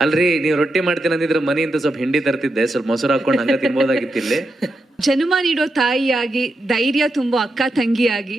ಅಲ್ರಿ ನೀವು ರೊಟ್ಟಿ ಮಾಡ್ತೀನಿ ಅಂದಿದ್ರೆ ಮನೆಯಿಂದ ಸ್ವಲ್ಪ ಹಿಂಡಿ ತರ್ತಿದ್ದೆ ಸ್ವಲ್ಪ ಮೊಸರು ಹಾಕೊಂಡು ಹಂಗ ತಿನ್ಬೋದಾಗಿತ್ತಿಲ್ಲ ಜನ್ಮ ನೀಡೋ ತಾಯಿಯಾಗಿ ಧೈರ್ಯ ತುಂಬೋ ಅಕ್ಕ ತಂಗಿಯಾಗಿ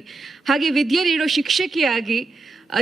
ಹಾಗೆ ವಿದ್ಯೆ ನೀಡೋ ಶಿಕ್ಷಕಿಯಾಗಿ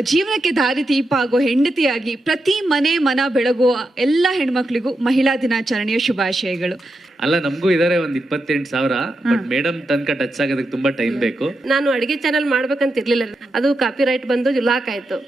ಜೀವನಕ್ಕೆ ದಾರಿ ದೀಪ ಆಗೋ ಹೆಂಡತಿಯಾಗಿ ಪ್ರತಿ ಮನೆ ಮನ ಬೆಳಗುವ ಎಲ್ಲ ಹೆಣ್ಮಕ್ಳಿಗೂ ಮಹಿಳಾ ದಿನಾಚರಣೆಯ ಶುಭಾಶಯಗಳು. ಅಲ್ಲ ನಮಗೂ ಇದಾರೆ ಒಂದ್ ಇಪ್ಪತ್ತೆಂಟು ಸಾವಿರ ಬಟ್ ಮೇಡಮ್ ತನಕ ಟಚ್ ಆಗೋದಕ್ಕೆ ತುಂಬಾ ಟೈಮ್ ಬೇಕು. ನಾನು ಅಡಿಗೆ ಚಾನಲ್ ಮಾಡ್ಬೇಕಂತ ಇರ್ಲಿಲ್ಲ. ಅದು ಕಾಪಿ ರೈಟ್ ಬಂದು ಲಾಕ್ ಆಯ್ತು.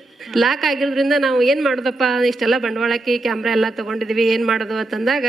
ಲಾಕ್ ಆಗಿರೋದ್ರಿಂದ ನಾವು ಏನು ಮಾಡೋದಪ್ಪ? ಇಷ್ಟೆಲ್ಲ ಬಂಡವಾಳಕ್ಕೆ ಕ್ಯಾಮ್ರಾ ಎಲ್ಲ ತಗೊಂಡಿದ್ವಿ ಏನು ಮಾಡೋದು ಅಂತಂದಾಗ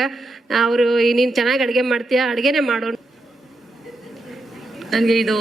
ಅವರು ನೀನು ಚೆನ್ನಾಗಿ ಅಡಿಗೆ ಮಾಡ್ತೀಯಾ? ಅಡುಗೆನೇ ಮಾಡೋಣ ನನಗೆ ಇದು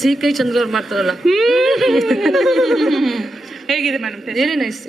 ಸಿ ಕೈ ಚಂದ್ರ ಅವ್ರು ಮಾಡ್ತಾರಲ್ಲ. ಹೇಗಿದೆ ಮೇಡಮ್ ವೆರಿ ನೈಸ್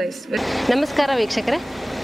ನೈಸ್ ನಮಸ್ಕಾರ ವೀಕ್ಷಕರೇ.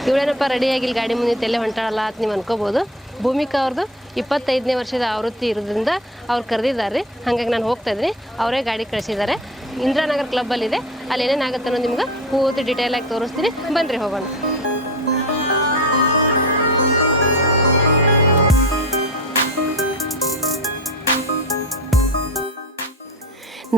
ಇವಳೇನಪ್ಪ ರೆಡಿಯಾಗಿಲ್ಲ ಗಾಡಿ ಮುಂದೆ ತಲೆ ಹೊಂಟಾಳಲ್ಲ ಅಂತ ನೀವು ಅನ್ಕೋಬೋದು. ಭೂಮಿಕಾ ಅವ್ರದ್ದು ಇಪ್ಪತ್ತೈದನೇ ವರ್ಷದ ಆವೃತ್ತಿ ಇರೋದ್ರಿಂದ ಅವ್ರು ಕರೆದಿದ್ದಾರೆ. ಹಾಗಾಗಿ ನಾನು ಹೋಗ್ತಾ ಇದ್ದೀನಿ. ಅವರೇ ಗಾಡಿ ಕಳಿಸಿದ್ದಾರೆ. ಇಂದಿರಾನಗರ್ ಕ್ಲಬ್ಬಲ್ಲಿದೆ ಅಲ್ಲಿ ಏನೇನಾಗುತ್ತೆ ಅನ್ನೋದು ನಿಮ್ಗೆ ಪೂರ್ತಿ ಡಿಟೇಲ್ ಆಗಿ ತೋರಿಸ್ತೀನಿ. ಬನ್ರಿ ಹೋಗೋಣ.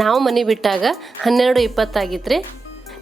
ನಾವು ಮನೆ ಬಿಟ್ಟಾಗ ಹನ್ನೆರಡು ಇಪ್ಪತ್ತಾಗಿತ್ತು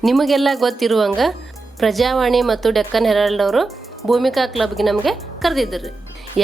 ನಿಮಗೆಲ್ಲ ಗೊತ್ತಿರುವಂಗೆ ಪ್ರಜಾವಾಣಿ ಮತ್ತು ಡೆಕ್ಕನ್ ಹೆರಾಲ್ಡ್ ಅವರು ಭೂಮಿಕಾ ಕ್ಲಬ್ಗೆ ನಮಗೆ ಕರೆದಿದ್ದರು.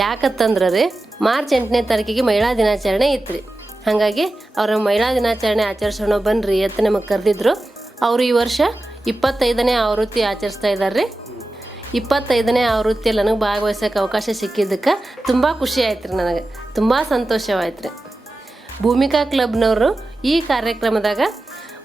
ಯಾಕತ್ತಂದ್ರೆ ರೀ, ಮಾರ್ಚ್ ಎಂಟನೇ ತಾರೀಕಿಗೆ ಮಹಿಳಾ ದಿನಾಚರಣೆ ಇತ್ತು ರೀ ಹಾಗಾಗಿ ಅವರ ಮಹಿಳಾ ದಿನಾಚರಣೆ ಆಚರಿಸೋಣ ಬನ್ನಿರಿ ಅಂತ ನಮಗೆ ಕರೆದಿದ್ರು. ಅವರು ಈ ವರ್ಷ ಇಪ್ಪತ್ತೈದನೇ ಆವೃತ್ತಿ ಆಚರಿಸ್ತಾ ಇದ್ದಾರೆ ರೀ ಇಪ್ಪತ್ತೈದನೇ ಆವೃತ್ತಿಯಲ್ಲಿ ನನಗೆ ಭಾಗವಹಿಸೋಕೆ ಅವಕಾಶ ಸಿಕ್ಕಿದ್ದಕ್ಕೆ ತುಂಬ ಖುಷಿ ಆಯ್ತು ರೀ ನನಗೆ. ತುಂಬ ಸಂತೋಷವಾಯ್ತು ರೀ ಭೂಮಿಕಾ ಕ್ಲಬ್ನವರು ಈ ಕಾರ್ಯಕ್ರಮದಾಗ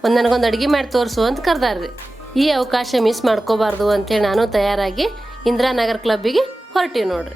ಒಂದು ನನಗೊಂದು ಅಡುಗೆ ಮಾಡಿ ತೋರಿಸು ಅಂತ ಕರೆದಾರ್ರಿ. ಈ ಅವಕಾಶ ಮಿಸ್ ಮಾಡ್ಕೋಬಾರ್ದು ಅಂತೇಳಿ ನಾನು ತಯಾರಾಗಿ ಇಂದಿರಾನಗರ್ ಕ್ಲಬ್ಬಿಗೆ ಹೊರಟಿವಿ ನೋಡ್ರಿ.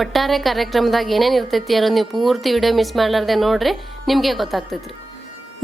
ಒಟ್ಟಾರೆ ಕಾರ್ಯಕ್ರಮದಾಗ ಏನೇನು ಇರ್ತೈತಿ ಅನ್ನೋದು ನೀವು ಪೂರ್ತಿ ವಿಡಿಯೋ ಮಿಸ್ ಮಾಡಲಾರ್ದೆ ನೋಡ್ರಿ, ನಿಮಗೆ ಗೊತ್ತಾಗ್ತೈತೆ ರೀ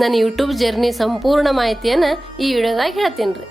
ನನ್ನ ಯೂಟ್ಯೂಬ್ ಜರ್ನಿ ಸಂಪೂರ್ಣ ಮಾಹಿತಿಯನ್ನು ಈ ವಿಡಿಯೋದಾಗ ಹೇಳ್ತೀನಿ ರೀ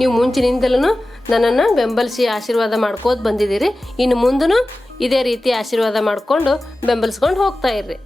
ನೀವು ಮುಂಚಿನಿಂದಲೂ ನನ್ನನ್ನು ಬೆಂಬಲಿಸಿ ಆಶೀರ್ವಾದ ಮಾಡ್ಕೋತ ಬಂದಿದ್ದೀರಿ. ಇನ್ನು ಮುಂದೂ ಇದೇ ರೀತಿ ಆಶೀರ್ವಾದ ಮಾಡಿಕೊಂಡು ಬೆಂಬಲಿಸ್ಕೊಂಡು ಹೋಗ್ತಾ ಇರ್ರಿ.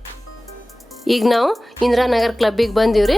ಈಗ ನಾವು ಇಂದಿರಾನಗರ್ ಕ್ಲಬ್ಬಿಗೆ ಬಂದೀವ್ರಿ.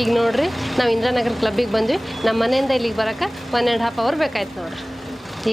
ಈಗ ನೋಡ್ರಿ, ನಾವು ಇಂದಿರಾನಗರ್ ಕ್ಲಬ್ಬಿಗೆ ಬಂದ್ವಿ. ನಮ್ಮ ಮನೆಯಿಂದ ಇಲ್ಲಿಗೆ ಬರೋಕೆ ಒನ್ ಆ್ಯಂಡ್ ಹಾಫ್ ಅವರ್ ಬೇಕಾಯ್ತು ನೋಡ್ರಿ.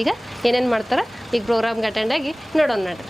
ಈಗ ಏನೇನು ಮಾಡ್ತಾರೆ, ಈಗ ಪ್ರೋಗ್ರಾಮ್ಗೆ ಅಟೆಂಡ್ ಆಗಿ ನೋಡೋಣ ನೋಡ್ರಿ.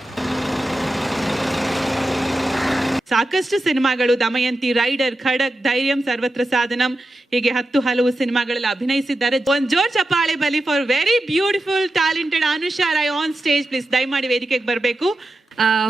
ಸಾಕಷ್ಟು ಸಿನಿಮಾಗಳು ದಮಯಂತಿ, ರೈಡರ್, ಖಡಕ್, ಧೈರ್ಯಂ ಸರ್ವತ್ರ ಸಾಧನಂ. ಹೀಗೆ ಹತ್ತು ಹಲವು ಸಿನಿಮಾಗಳಲ್ಲಿ ಅಭಿನಯಿಸಿದ್ದಾರೆ. ಒಂದು ಜೋರ್ ಚಪ್ಪಾಳೆ ಬಲಿ for very beautiful talented Anusha Rai on stage please ದಯಮಾಡಿ ವೇದಿಕೆಗೆ ಬರಬೇಕು.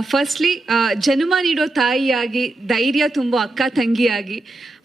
ಫಸ್ಟ್ಲಿ ಜನ್ಮ ನೀಡೋ ತಾಯಿಯಾಗಿ, ಧೈರ್ಯ ತುಂಬೋ ಅಕ್ಕ ತಂಗಿಯಾಗಿ,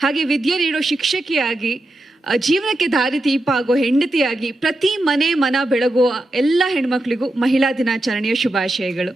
ಹಾಗೆ ವಿದ್ಯೆ ನೀಡೋ ಶಿಕ್ಷಕಿಯಾಗಿ ಜೀವನಕ್ಕೆ ದಾರಿ ದೀಪ ಆಗೋ ಹೆಂಡತಿಯಾಗಿ ಪ್ರತಿ ಮನೆ ಮನ ಬೆಳಗುವ ಎಲ್ಲ ಹೆಣ್ಮಕ್ಳಿಗೂ ಮಹಿಳಾ ದಿನಾಚರಣೆಯ ಶುಭಾಶಯಗಳು.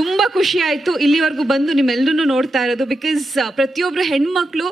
ತುಂಬ ಖುಷಿ ಆಯಿತು ಇಲ್ಲಿವರೆಗೂ ಬಂದು ನಿಮ್ಮೆಲ್ಲರೂ ನೋಡ್ತಾ ಇರೋದು ಬಿಕಾಸ್ ಪ್ರತಿಯೊಬ್ಬರು ಹೆಣ್ಮಕ್ಳು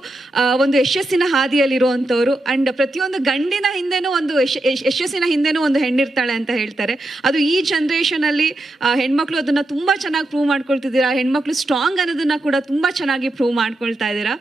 ಒಂದು ಯಶಸ್ಸಿನ ಹಾದಿಯಲ್ಲಿರುವಂಥವ್ರು ಆ್ಯಂಡ್ ಪ್ರತಿಯೊಂದು ಗಂಡಿನ ಹಿಂದೆನೂ ಒಂದು ಯಶ ಯಶಸ್ಸಿನ ಹಿಂದೆನೂ ಒಂದು ಹೆಣ್ಣಿರ್ತಾಳೆ ಅಂತ ಹೇಳ್ತಾರೆ. ಅದು ಈ ಜನ್ರೇಷನಲ್ಲಿ ಹೆಣ್ಮಕ್ಳು ಅದನ್ನು ತುಂಬ ಚೆನ್ನಾಗಿ ಪ್ರೂವ್ ಮಾಡ್ಕೊಳ್ತಿದ್ದೀರಾ, ಹೆಣ್ಮಕ್ಳು ಸ್ಟ್ರಾಂಗ್ ಅನ್ನೋದನ್ನು ಕೂಡ ತುಂಬ ಚೆನ್ನಾಗಿ ಪ್ರೂವ್ ಮಾಡ್ಕೊಳ್ತಾ ಇದ್ದೀರಾ.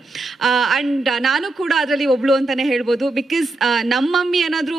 ಆ್ಯಂಡ್ ನಾನು ಕೂಡ ಅದರಲ್ಲಿ ಒಬ್ಳು ಅಂತಲೇ ಹೇಳ್ಬೋದು ಬಿಕಾಸ್ ನಮ್ಮ ಮಮ್ಮಿ ಏನಾದರೂ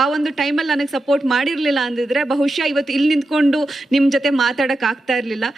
ಆ ಒಂದು ಟೈಮಲ್ಲಿ ನನಗೆ ಸಪೋರ್ಟ್ ಮಾಡಿರಲಿಲ್ಲ ಅಂದಿದ್ರೆ ಬಹುಶಃ ಇವತ್ತು ಇಲ್ಲಿ ನಿಂತ್ಕೊಂಡು ನಿಮ್ಮ ಜೊತೆ ಮಾತಾಡೋಕ್ಕಾಗ್ತಾ ಇರಲಿಲ್ಲ.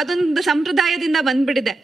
ಅದೊಂದು ಸಂಪ್ರದಾಯದಿಂದ ಬಂದ್ಬಿಟ್ಟಿದೆ.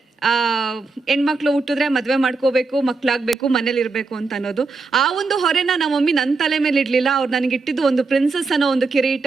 ಹೆಣ್ಮಕ್ಳು ಹುಟ್ಟಿದ್ರೆ ಮದುವೆ ಮಾಡ್ಕೋಬೇಕು ಮಕ್ಕಳಾಗಬೇಕು ಮನೇಲಿ ಇರಬೇಕು ಅಂತ ಅನ್ನೋದು. ಆ ಒಂದು ಹೊರೆನ ನಮ್ಮ ಮಮ್ಮಿ ನನ್ನ ತಲೆ ಮೇಲೆ ಇಡಲಿಲ್ಲ. ಅವ್ರು ನನಗೆ ಇಟ್ಟಿದ್ದು ಒಂದು ಪ್ರಿನ್ಸಸ್ ಅನ್ನೋ ಒಂದು ಕಿರೀಟ.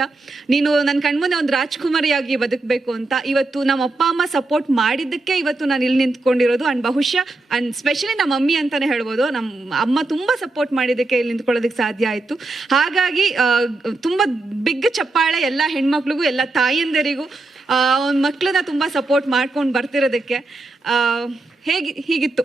ನೀನು ನನ್ನ ಕಣ್ಮುಂದೆ ಒಂದು ರಾಜ್ಕುಮಾರಿಯಾಗಿ ಬದುಕಬೇಕು ಅಂತ ಇವತ್ತು ನಮ್ಮ ಅಪ್ಪ, ಅಮ್ಮ ಸಪೋರ್ಟ್ ಮಾಡಿದ್ದಕ್ಕೆ ಇವತ್ತು ನಾನು ಇಲ್ಲಿ ನಿಂತ್ಕೊಂಡಿರೋದು. ಆ್ಯಂಡ್ ಬಹುಶಃ ಆ್ಯಂಡ್ ಸ್ಪೆಷಲಿ ನಮ್ಮ ಮಮ್ಮಿ ಅಂತಲೇ ಹೇಳ್ಬೋದು. ನಮ್ಮ ಅಮ್ಮ ತುಂಬ ಸಪೋರ್ಟ್ ಮಾಡಿದ್ದಕ್ಕೆ ಇಲ್ಲಿ ನಿಂತ್ಕೊಳ್ಳೋದಕ್ಕೆ ಸಾಧ್ಯ ಆಯಿತು. ಹಾಗಾಗಿ ತುಂಬ ಬಿಗ್ ಚಪ್ಪಾಳೆ ಎಲ್ಲ ಹೆಣ್ಮಕ್ಳಿಗೂ, ಎಲ್ಲ ತಾಯಂದಿರಿಗೂ ಒಂದು ಮಕ್ಕಳನ್ನ ತುಂಬಾ ಸಪೋರ್ಟ್ ಮಾಡ್ಕೊಂಡು ಬರ್ತಿರೋದಕ್ಕೆ ಹೇಗೆ ಹೀಗಿತ್ತು.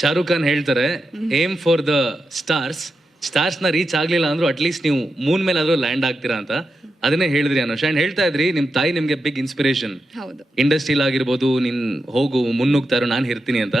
ಶಾರುಖ್ ಖಾನ್ ಹೇಳ್ತಾರೆ ಏಮ್ ಫಾರ್ ದ ಸ್ಟಾರ್ಸ್ ಸ್ಟಾರ್ಸ್ನ ರೀಚ್ ಆಗ್ಲಿಲ್ಲ ಅಂದ್ರೂ ಅಟ್ಲೀಸ್ಟ್ ನೀವು ಮೂನ್ ಮೇಲೆ ಆದ್ರೂ ಲ್ಯಾಂಡ್ ಆಗ್ತೀರಾ ಅಂತ. ಅದನ್ನೇ ಹೇಳಿದ್ರಿ ಅನುಷ್. ಅಂಡ್ ಹೇಳ್ತಾ ಇದ್ರಿ ನಿಮ್ ತಾಯಿ ನಿಮ್ಗೆ ಬಿಗ್ ಇನ್ಸ್ಪಿರೇಷನ್ ಇಂಡಸ್ಟ್ರಿಲ್ ಆಗಿರ್ಬೋದು ನಿನ್ ಹೋಗು ಮುನ್ನುಗ್ತಾರೋ ನಾನು ಇರ್ತೀನಿ ಅಂತ.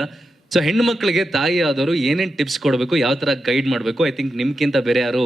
ಸೊ ಹೆಣ್ಣು ಮಕ್ಕಳಿಗೆ ತಾಯಿ ಆದವರು ಏನೇನ್ ಟಿಪ್ಸ್ ಕೊಡಬೇಕು ಯಾವ ತರ ಗೈಡ್ ಮಾಡಬೇಕು ಐ ಥಿಂಕ್ ನಿಮ್ಗಿಂತ ಬೇರೆ ಯಾರು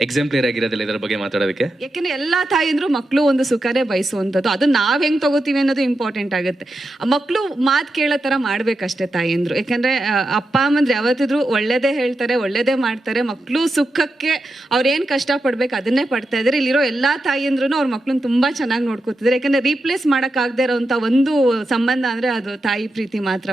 ಎಕ್ಸಾಂಪ್ಲಿಯರ್ ಆಗಿರೋದಿಲ್ಲ ಇದರ ಬಗ್ಗೆ ಮಾತಾಡೋದಕ್ಕೆ? ಯಾಕೆಂದ್ರೆ ಎಲ್ಲಾ ತಾಯಂದ್ರು ಮಕ್ಕಳು ಒಂದು ಸುಖನೇ ಬಯಸುವಂಥದ್ದು. ಅದು ನಾವ್ ಹೆಂಗ್ ತಗೋತೀವಿ ಅನ್ನೋದು ಇಂಪಾರ್ಟೆಂಟ್ ಆಗುತ್ತೆ. ಮಕ್ಕಳು ಮಾತು ಕೇಳೋ ತರ ಮಾಡ್ಬೇಕಷ್ಟೇ ತಾಯಂದ್ರು. ಯಾಕಂದ್ರೆ ಅಪ್ಪ ಅಮ್ಮಂದ್ರೆ ಯಾವತ್ತಿದ್ರು ಒಳ್ಳೇದೇ ಹೇಳ್ತಾರೆ, ಒಳ್ಳೇದೇ ಮಾಡ್ತಾರೆ. ಮಕ್ಕಳು ಸುಖಕ್ಕೆ ಅವ್ರೇನ್ ಕಷ್ಟ ಪಡ್ಬೇಕು ಅದನ್ನೇ ಪಡ್ತಾ ಇದಾರೆ. ಇಲ್ಲಿರೋ ಎಲ್ಲಾ ತಾಯಂದ್ರು ಅವ್ರ ಮಕ್ಳನ್ನ ತುಂಬಾ ಚೆನ್ನಾಗಿ ನೋಡ್ಕೊತಿದ್ದಾರೆ ಯಾಕಂದ್ರೆ ರೀಪ್ಲೇಸ್ ಮಾಡಕ್ ಆಗದೆ ಇರೋಂಥ ಒಂದು ಸಂಬಂಧ ಅಂದ್ರೆ ಅದು ತಾಯಿ ಪ್ರೀತಿ ಮಾತ್ರ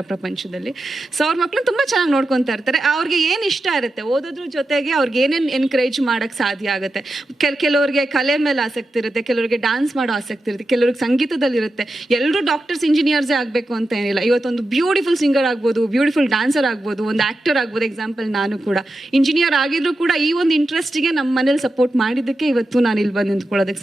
ಪ್ರಪಂಚದಲ್ಲಿ. ಸೊ ಅವ್ರ ಮಕ್ಳನ್ನ ತುಂಬಾ ಚೆನ್ನಾಗಿ ನೋಡ್ಕೊಂತಾ ಇರ್ತಾರೆ. ಅವ್ರಿಗೆ ಏನ್ ಇಷ್ಟ ಇರುತ್ತೆ? ಓದೋದ್ರ ಜೊತೆಗೆ ಅವ್ರಿಗೆ ಏನೇನ್ ಎನ್ಕರೇಜ್ ಮಾಡಕ್ ಸಾಧ್ಯ ಆಗುತ್ತೆ. ಕೆಲ, ಕೆಲವರಿಗೆ ಕಲೆ ಮೇಲೆ ಆಸಕ್ತಿ ಇರುತ್ತೆ, ಕೆಲವರಿಗೆ ಡಾನ್ಸ್ ಮಾಡೋ ಆಸಕ್ತಿ ಇರುತ್ತೆ, ಕೆಲವ್ರಿಗೆ ಸಂಗೀತದಲ್ಲಿ ಇರುತ್ತೆ. ಎಲ್ಲರೂ ಡಾಕ್ಟರ್ಸ್ ಇಂಜಿನಿಯರ್ಸೇ ಆಗಬೇಕು ಅಂತ ಏನಿಲ್ಲ. ಇವತ್ತೊಂದು ಬ್ಯೂಟಿಫುಲ್ ಸಿಂಗರ್ ಆಗ್ಬೋದು ಬ್ಯೂಟಿಫುಲ್ ಡಾನ್ಸರ್ ಆಗ್ಬೋದು, ಒಂದು ಆಕ್ಟರ್ ಆಗ್ಬೋದು ಎಕ್ಸಾಂಪಲ್ ನಾನು ಕೂಡ. ಇಂಜಿನಿಯರ್ ಆಗಿದ್ರು ಕೂಡ ಈ ಒಂದು ಇಂಟ್ರೆಸ್ಟಿಗೆ ನಮ್ಮ ಮನೇಲಿ ಸಪೋರ್ಟ್ ಮಾಡಿದ್ದಕ್ಕೆ ಇವತ್ತು ನಾನು ಇಲ್ಲಿ ಬಂದು ನಿಂತ್ಕೊಳ್ಳೋದಕ್ಕೆ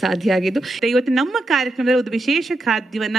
ಸಾಧ್ಯ ಆಗಿದ್ದು. ಇವತ್ತು ನಮ್ಮ ಕಾರ್ಯಕ್ರಮದಲ್ಲಿ ಒಂದು ವಿಶೇಷ ಖಾದ್ಯವನ್ನ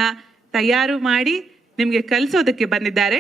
ತಯಾರು ಮಾಡಿ ನಿಮಗೆ ಕಲಿಸೋದಕ್ಕೆ ಬಂದಿದ್ದಾರೆ.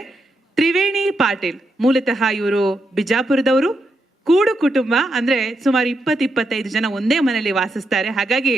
ತ್ರಿವೇಣಿ ಪಾಟೀಲ್. ಮೂಲತಃ ಇವರು ಬಿಜಾಪುರದವರು. ಕೂಡು ಕುಟುಂಬ ಅಂದ್ರೆ ಸುಮಾರು ಇಪ್ಪತ್ತು ಇಪ್ಪತ್ತೈದು ಜನ ಒಂದೇ ಮನೆಯಲ್ಲಿ ವಾಸಿಸ್ತಾರೆ. ಹಾಗಾಗಿ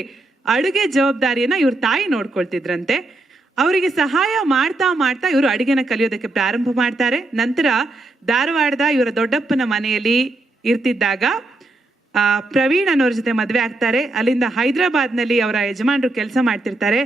ಅಡುಗೆ ಜವಾಬ್ದಾರಿಯನ್ನ ಇವ್ರ ತಾಯಿ ನೋಡ್ಕೊಳ್ತಿದ್ರಂತೆ. ಅವರಿಗೆ ಸಹಾಯ ಮಾಡ್ತಾ ಮಾಡ್ತಾ ಇವರು ಅಡುಗೆನ ಕಲಿಯೋದಕ್ಕೆ ಪ್ರಾರಂಭ ಮಾಡ್ತಾರೆ. ನಂತರ ಧಾರವಾಡದ ಇವರ ದೊಡ್ಡಪ್ಪನ ಮನೆಯಲ್ಲಿ ಇರ್ತಿದ್ದಾಗ ಪ್ರವೀಣ್ ಅನ್ನೋರ ಜೊತೆ ಮದುವೆ ಆಗ್ತಾರೆ. ಅಲ್ಲಿಂದ ಹೈದರಾಬಾದ್ನಲ್ಲಿ ಅವರ ಯಜಮಾನರು ಕೆಲಸ ಮಾಡ್ತಿರ್ತಾರೆ.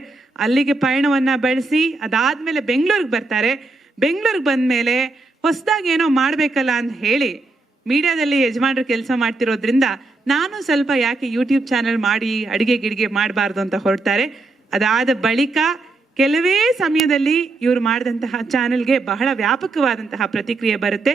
ಅಲ್ಲಿಗೆ ಪಯಣವನ್ನು ಬೆಳೆಸಿ, ಅದಾದಮೇಲೆ ಬೆಂಗಳೂರಿಗೆ ಬರ್ತಾರೆ. ಬೆಂಗಳೂರಿಗೆ ಬಂದ ಮೇಲೆ ಹೊಸದಾಗಿ ಏನೋ ಮಾಡಬೇಕಲ್ಲ ಅಂತ ಹೇಳಿ ಮೀಡಿಯಾದಲ್ಲಿ ಯಜಮಾನರು ಕೆಲಸ ಮಾಡ್ತಿರೋದ್ರಿಂದ ನಾನು ಸ್ವಲ್ಪ ಯಾಕೆ ಯೂಟ್ಯೂಬ್ ಚಾನಲ್ ಮಾಡಿ ಅಡಿಗೆ ಗಿಡಿಗೆ ಮಾಡಬಾರ್ದು ಅಂತ ಹೊರಡ್ತಾರೆ. ಅದಾದ ಬಳಿಕ ಕೆಲವೇ ಸಮಯದಲ್ಲಿ ಇವರು ಮಾಡಿದಂತಹ ಚಾನೆಲ್ಗೆ ಬಹಳ ವ್ಯಾಪಕವಾದಂತಹ ಪ್ರತಿಕ್ರಿಯೆ ಬರುತ್ತೆ.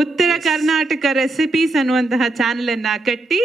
ಉತ್ತರ ಕರ್ನಾಟಕ ರೆಸಿಪೀಸ್ ಅನ್ನುವಂತಹ ಚಾನೆಲ್ ಅನ್ನ ಕಟ್ಟಿ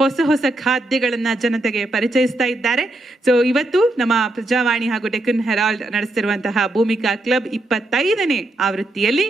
ಹೊಸ ಹೊಸ ಖಾದ್ಯಗಳನ್ನ ಜನತೆಗೆ ಪರಿಚಯಿಸ್ತಾ ಇದ್ದಾರೆ. ಸೊ ಇವತ್ತು ನಮ್ಮ ಪ್ರಜಾವಾಣಿ ಹಾಗೂ ಡೆಕ್ಕನ್ ಹೆರಾಲ್ಡ್ ನಡೆಸ್ತಿರುವಂತಹ ಭೂಮಿಕಾ ಕ್ಲಬ್ ಇಪ್ಪತ್ತೈದನೇ ಆವೃತ್ತಿಯಲ್ಲಿ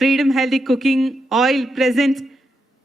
Freedom healthy cooking oil presents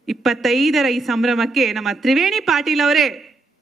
ಇಪ್ಪತ್ತೈದರ ಈ ಸಂಭ್ರಮಕ್ಕೆ ನಮ್ಮ ತ್ರಿವೇಣಿ ಪಾಟೀಲ್ ಅವರೇ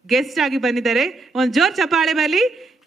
ಗೆಸ್ಟ್ ಆಗಿ ಬಂದಿದ್ದಾರೆ. ಒಂದು ಜೋರ್ ಚಪಾಳೆ ಬರಲಿ.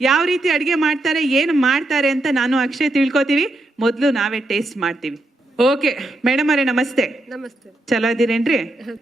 ಯಾವ ರೀತಿ ಅಡುಗೆ ಮಾಡ್ತಾರೆ ಏನು ಮಾಡ್ತಾರೆ ಅಂತ ನಾನು ಅಕ್ಷಯ್ ತಿಳ್ಕೊತೀವಿ. ಮೊದಲು ನಾವೇ ಟೇಸ್ಟ್ ಮಾಡ್ತೀವಿ. ಓಕೆ ಮೇಡಮ್ ಅವರೇ ನಮಸ್ತೆ. ನಮಸ್ತೆ. ಚಲೋ ಅದಿರೇನ್ರಿ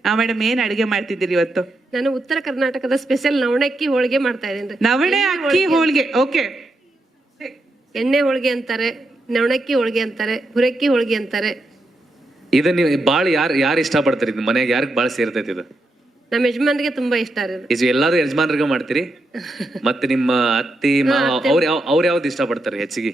ಆ ಮೇಡಮ್ ಏನ್ ಅಡಿಗೆ ಮಾಡ್ತಿದ್ದೀರಿ ಇವತ್ತು? ನಾನು ಉತ್ತರ ಕರ್ನಾಟಕದ ಸ್ಪೆಷಲ್ ನವಣೆ ಅಕ್ಕಿ ಹೋಳಿಗೆ ಮಾಡ್ತಾ ಇದ್ದೀನಿ ನವಣೆ ಅಕ್ಕಿ ಹೋಳಿಗೆ. ಓಕೆ ಎಣ್ಣೆ ಹೋಳಿಗೆ ಅಂತಾರೆ. ನವಣಕ್ಕಿ ಹೋಳಿಗೆ ಅಂತಾರೆ ಹುರಕ್ಕಿ ಹೋಳಿಗೆ ಅಂತಾರೆ. ಇದು ನೀವು ಭಾಳ ಯಾರು ಯಾರು ಇಷ್ಟಪಡ್ತೀರಿ? ಇದು ಮನೆಗೆ ಯಾರಿಗೆ ಭಾಳ ಸೇರ್ತೈತಿ ಇದು? ನಮ್ಮ ಯಜಮಾನ್ರಿಗೆ ತುಂಬಾ ಇಷ್ಟ ರೀ ಇದು. ಇದು ಎಲ್ಲಾರು ಯಜಮಾನ್ರಿಗೆ ಮಾಡ್ತೀರಿ? ಮತ್ತೆ ನಿಮ್ಮ ಅತ್ತಿ ಮಾವ ಅವ್ರ ಯಾವ ಅವ್ರು ಯಾವ್ದು ಇಷ್ಟಪಡ್ತಾರೆ ಹೆಚ್ಚಿಗೆ?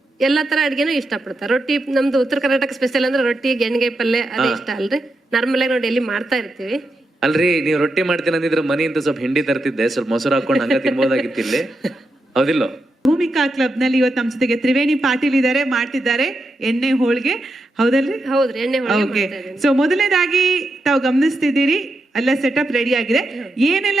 ಎಲ್ಲಾ ತರ ಇಷ್ಟ ಪಡ್ತಾರ ರೊಟ್ಟಿ ನಮ್ದು ಉತ್ತರ ಕರ್ನಾಟಕ ಸ್ಪೆಷಲ್ ಅಂದ್ರೆ ರೊಟ್ಟಿ ಗೆಣ್ಗಾಯಿ ಪಲ್ಯ ಅದೇ ಇಷ್ಟ ಅಲ್ರಿ. ನಾರ್ಮಲ್ ಆಗಿ ನೋಡಿ ಎಲ್ಲಿ ಮಾಡ್ತಾ ಇರ್ತೀವಿ. ಅಲ್ರಿ ನೀವು ರೊಟ್ಟಿ ಮಾಡ್ತೀನಿ ಅಂದಿದ್ರೆ ಮನೆಯಿಂದ ಸ್ವಲ್ಪ ಹಿಂಡಿ ತರ್ತಿದ್ದೆ ಸ್ವಲ್ಪ ಮೊಸರು ಹಾಕೊಂಡು ಹಂಗ ತಿನ್ಬೋದಾಗಿತ್ತು ಇಲ್ಲಿ. ಹೌದಿಲ್ಲೋ? ಭೂಮಿಕಾ ಕ್ಲಬ್ನಲ್ಲಿ ಇವತ್ತು ನಮ್ಮ ಜೊತೆಗೆ ತ್ರಿವೇಣಿ ಪಾಟೀಲ್ ಇದ್ದಾರೆ ಮಾಡ್ತಿದ್ದಾರೆ ಎಣ್ಣೆ ಹೋಳಿಗೆ. ಹೌದಲ್ರಿ? ಹೌದ್ರಿ ಎಣ್ಣೆ ಹೋಳಿಗೆ ಓಕೆ ಮಾಡ್ತಾ ಇದ್ದೀನಿ. ಸೊ ಮೊದಲನೇದಾಗಿ ತಾವು ಗಮನಿಸ್ತಿದ್ದೀರಿ ಎಲ್ಲ ಸೆಟಪ್ ರೆಡಿ ಆಗಿದೆ. ಏನೆಲ್ಲ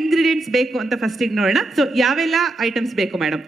ಇಂಗ್ರೀಡಿಯೆಂಟ್ಸ್ ಬೇಕು ಅಂತ ಫಸ್ಟಿಗೆ ನೋಡೋಣ. ಸೊ ಯಾವೆಲ್ಲ ಐಟಮ್ಸ್ ಬೇಕು ಮೇಡಮ್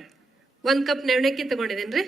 ಒಂದ್ ಕಪ್ ನೆವಣಕ್ಕೆ ತಗೊಂಡಿದ್ದೀನಿ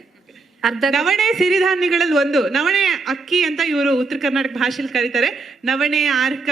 ಅರ್ಧ ನವಣೆ ಸಿರಿಧಾನ್ಯಗಳಲ್ಲಿ ಒಂದು. ನವಣೆ ಅಕ್ಕಿ ಅಂತ ಇವರು ಉತ್ತರ ಕರ್ನಾಟಕ ಭಾಷೆಯಲ್ಲಿ ಕರೀತಾರೆ. ನವಣೆ ಆರ್ಕ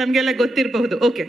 ತಮ್ಗೆಲ್ಲ ಗೊತ್ತಿರಬಹುದು. ಓಕೆ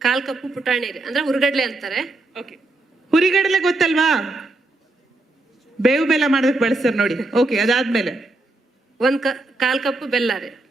ಕಾಲ್ ಕಪ್ಪು ಪುಟಾಣಿ ರೀ. ಅಂದ್ರೆ ಉರ್ಗಡ್ಲೆ ಅಂತಾರೆ. ಓಕೆ ಹುರಿಗಡಲೆ ಗೊತ್ತಲ್ವಾ? ಬೇವು ಬೆಲ್ಲ ಮಾಡೋದಕ್ಕೆ ಬಳಸ್ತಾರೆ ನೋಡಿ. ಓಕೆ ಅದಾದ್ಮೇಲೆ. ಒಂದ್ ಕಾಲ್ ಕಪ್ ಬೆಲ್ಲ ರೀ.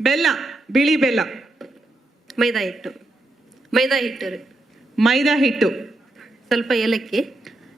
ಬೆಲ್ಲ ಬಿಳಿ ಬೆಲ್ಲ. ಮೈದಾ ಹಿಟ್ಟು. ಮೈದಾ ಹಿಟ್ಟು ರೀ. ಮೈದಾ ಹಿಟ್ಟು. ಸ್ವಲ್ಪ ಏಲಕ್ಕಿ.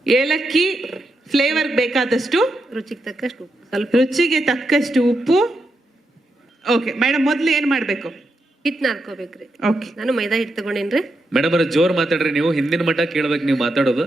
ಏಲಕ್ಕಿ ಫ್ಲೇವರ್ ಬೇಕಾದಷ್ಟು. ರುಚಿಗೆ ತಕ್ಕಷ್ಟು ಉಪ್ಪು. ಸ್ವಲ್ಪ. ರುಚಿಗೆ ತಕ್ಕಷ್ಟು ಉಪ್ಪು. ಓಕೆ ಮೇಡಮ್ ಮೊದಲು ಏನು ಮಾಡಬೇಕು? ಹಿಟ್ಟು ನಾದ್ಕೋಬೇಕ್ರಿ. ಓಕೆ ನಾನು ಮೈದಾ ಹಿಟ್ಟು ತಗೊಂಡೇನ್ರಿ? ಮೇಡಮ್ ಅವ್ರ ಜೋರ್ ಮಾತಾಡ್ರಿ ನೀವು. ಹಿಂದಿನ ಮಟ್ಟ ಕೇಳ್ಬೇಕು ನೀವು ಮಾತಾಡೋದು.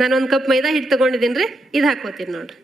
ನಾನು ಒಂದ್ ಕಪ್ ಮೈದಾ ಹಿಟ್ಟು ತಗೊಂಡಿದ್ದೀನಿ ಇದು ಹಾಕೋತೀನಿ ನೋಡ್ರಿ.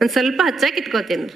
ಒಂದ್ ಸ್ವಲ್ಪ ಹಚ್ಚಾಕ್ ಇಟ್ಕೋತೀನಿ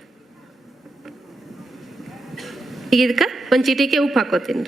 ಈಗ ಇದಕ್ಕೆ ಒಂದ್ ಚಿಟಿಕೆ ಉಪ್ಪು ಹಾಕೋತೀನಿ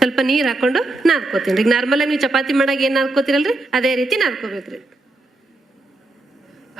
ಸ್ವಲ್ಪ ನೀರು ಹಾಕೊಂಡು ನಾದ್ಕೋತೀನಿ ಈಗ ನಾರ್ಮಲ್ ನೀವು ಚಪಾತಿ ಮಾಡಾಗ ಏನು ನಾದ್ಕೋತೀರಲ್ರಿ? ಅದೇ ರೀತಿ ನಾದ್ಕೋಬೇಕ್ರಿ.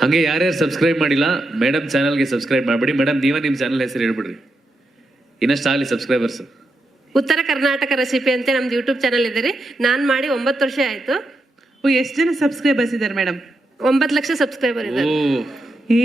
ಹಂಗೆ ಯಾರ್ಯಾರು ಸಬ್ಸ್ಕ್ರೈಬ್ ಮಾಡಿಲ್ಲ ಮೇಡಮ್ ಚಾನಲ್ಗೆ ಸಬ್ಸ್ಕ್ರೈಬ್ ಮಾಡ್ಬಿಡಿ. ಮೇಡಮ್ ನೀವೇ ನಿಮ್ಮ ಚಾನಲ್ ಹೆಸರು ಹೇಳ್ಬಿಡ್ರಿ. ಇನ್ನಷ್ಟು ಆಗಲಿ ಸಬ್ಸ್ಕ್ರೈಬರ್ಸ್ ಉತ್ತರ ಕರ್ನಾಟಕ ರೆಸಿಪಿ ಅಂತ ನಮ್ದು ಯೂಟ್ಯೂಬ್ ಚಾನಲ್ ಇದೆ ರೀ. ನಾನು ಮಾಡಿ ಒಂಬತ್ತು ವರ್ಷ ಆಯ್ತು. ಎಷ್ಟು ಜನ ಸಬ್ಸ್ಕ್ರೈಬರ್ಸ್ ಇದ್ದಾರೆ ಮೇಡಮ್ ಒಂಬತ್ತು ಲಕ್ಷ ಸಬ್ಸ್ಕ್ರೈಬರ್ ಓ. ಇದ್ದಾರೆ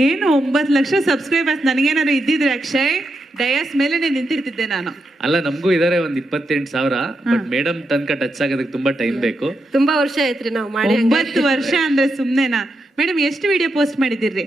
ಏನು ಒಂಬತ್ತು ಲಕ್ಷ ಸಬ್ಸ್ಕ್ರೈಬರ್ಸ್ ನನಗೇನಾದ್ರು ಇದ್ದಿದ್ರೆ ಅಕ್ಷಯ್ ಡಯಾಸ್ ಮೇಲೆ ನಿಂತಿರ್ತಿದ್ದೆ ನಾನು. ಅಲ್ಲ ನಮಗೂ ಇದಾರೆ ಒಂದ್ ಇಪ್ಪತ್ತೆಂಟು ಸಾವಿರ ಬಟ್ ಮೇಡಮ್ ತನಕ ಟಚ್ ಆಗೋದಕ್ಕೆ ತುಂಬಾ ಟೈಮ್ ಬೇಕು. ತುಂಬಾ ವರ್ಷ ಆಯ್ತ್ರಿ ನಾವು ಮಾಡಿ. ಒಂಬತ್ತು ವರ್ಷ ಅಂದ್ರೆ ಸುಮ್ನೆನಾ? ಮೇಡಮ್ ಎಷ್ಟು ವಿಡಿಯೋ ಪೋಸ್ಟ್ ಮಾಡಿದಿರ್ರಿ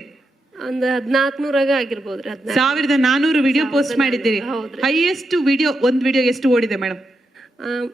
ಒಂದು ಹದಿನಾಲ್ಕನೂರಾಗ ಆಗಿರ್ಬೋದ್ರಿ ಹದಿನಾಲ್ಕು. ಸಾವಿರದ ನಾನೂರು ವಿಡಿಯೋ ಪೋಸ್ಟ್ ಮಾಡಿದ್ದೀರಿ. ಹೌದ್ರಿ. ಹೈಯೆಸ್ಟ್ ವಿಡಿಯೋ ಒಂದ್ ವಿಡಿಯೋ ಎಷ್ಟು ಓಡಿದೆ ಮೇಡಮ್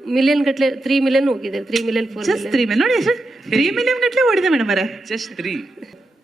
ಮಿಲಿಯನ್ ಗಟ್ಲೆ ತ್ರೀ ಮಿಲಿಯನ್ ಹೋಗಿದೆ three million four just three million ನೋಡಿ ತ್ರೀ ಮಿಲಿಯನ್ ಗಟ್ಲೆ ಓಡಿದೆ ಮೇಡಮ್ ಅವರೇ. ಜಸ್ಟ್ ತ್ರೀ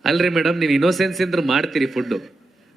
ಅಲ್ರಿ ಮೇಡಮ್ ನೀವು ಇನ್ನೋಸೆನ್ಸ್ ಇಂದ್ರ ಮಾಡ್ತೀರಿ ಫುಡ್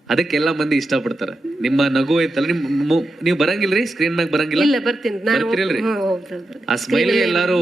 ಅದಕ್ಕೆಲ್ಲ ಮಂದಿ ಇಷ್ಟಪಡ್ತಾರೆ. ನಿಮ್ಮ ನಗು ಐತಲ್ಲ ನಿಮ್ ಮು- ನೀವು ಬರಂಗಿಲ್ರಿ? ಸ್ಕ್ರೀನ್ ಮ್ಯಾಗ ಬರಂಗಿಲ್ಲ? ಇಲ್ಲ ಬರ್ತೀನಿ. ನಾನು ಬರ್ತೀರಲ್ರಿ? ಹ್ಮ್, ಹೌದು, ಹೌದು. ಆ ಸ್ಮೈಲ್ ಎಲ್ಲಾರು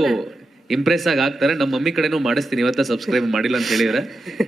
ಇಂಪ್ರೆಸ್ ಆಗಿ ಆಗ್ತಾರೆ ನಮ್ಮ ಮಮ್ಮಿ ಕಡೆನೂ ಮಾಡಿಸ್ತೀನಿ ಇವತ್ತ ಸಬ್ಸ್ಕ್ರೈಬ್ ಮಾಡಿಲ್ಲ ಅಂತ ಹೇಳಿದ್ರೆ.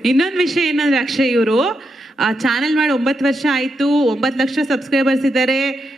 ಇನ್ನೊಂದು ವಿಷಯ ಏನಂದ್ರೆ ಅಕ್ಷಯ್ ಇವರು ಚಾನೆಲ್ ಮಾಡಿ ಒಂಬತ್ತು ವರ್ಷ ಆಯ್ತು ಒಂಬತ್ತು ಲಕ್ಷ ಸಬ್ಸ್ಕ್ರೈಬರ್ಸ್ ಇದ್ದಾರೆ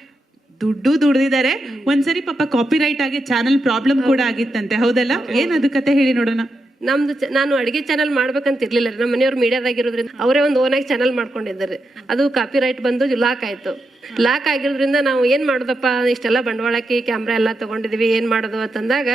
ದುಡ್ಡು ದುಡ್ದಿದ್ದಾರೆ. ಒಂದ್ಸರಿ ಪಾಪ ಕಾಪಿ ರೈಟ್ ಆಗಿ ಚಾನೆಲ್ ಪ್ರಾಬ್ಲಮ್ ಕೂಡ ಆಗಿತ್ತಂತೆ ಹೌದಲ್ಲ? ಏನದು ಕತೆ ಹೇಳಿ ನೋಡೋಣ? ನಮ್ದು ಚ- ನಾನು ಅಡಿಗೆ ಚಾನಲ್ ಮಾಡ್ಬೇಕಂತ ಇರ್ಲಿಲ್ಲ ರೀ. ನಮ್ಮ ಮನೆಯವ್ರು ಮೀಡಿಯಾದಾಗಿರೋದ್ರಿಂದ ಅವರೇ ಒಂದು ಓನಾಗಿ ಚಾನಲ್ ಮಾಡ್ಕೊಂಡಿದ್ದಾರೆ. ಅದು ಕಾಪಿ ರೈಟ್ ಬಂದು ಲಾಕ್ ಆಯ್ತು. ಲಾಕ್ ಆಗಿರೋದ್ರಿಂದ ನಾವು ಏನು ಮಾಡೋದಪ್ಪ? ಇಷ್ಟೆಲ್ಲ ಬಂಡವಾಳಕ್ಕೆ ಹಾಕಿ ಕ್ಯಾಮ್ರಾ ಎಲ್ಲ ತಗೊಂಡಿದೀವಿ ಏನು ಮಾಡೋದು ಅಂತಂದಾಗ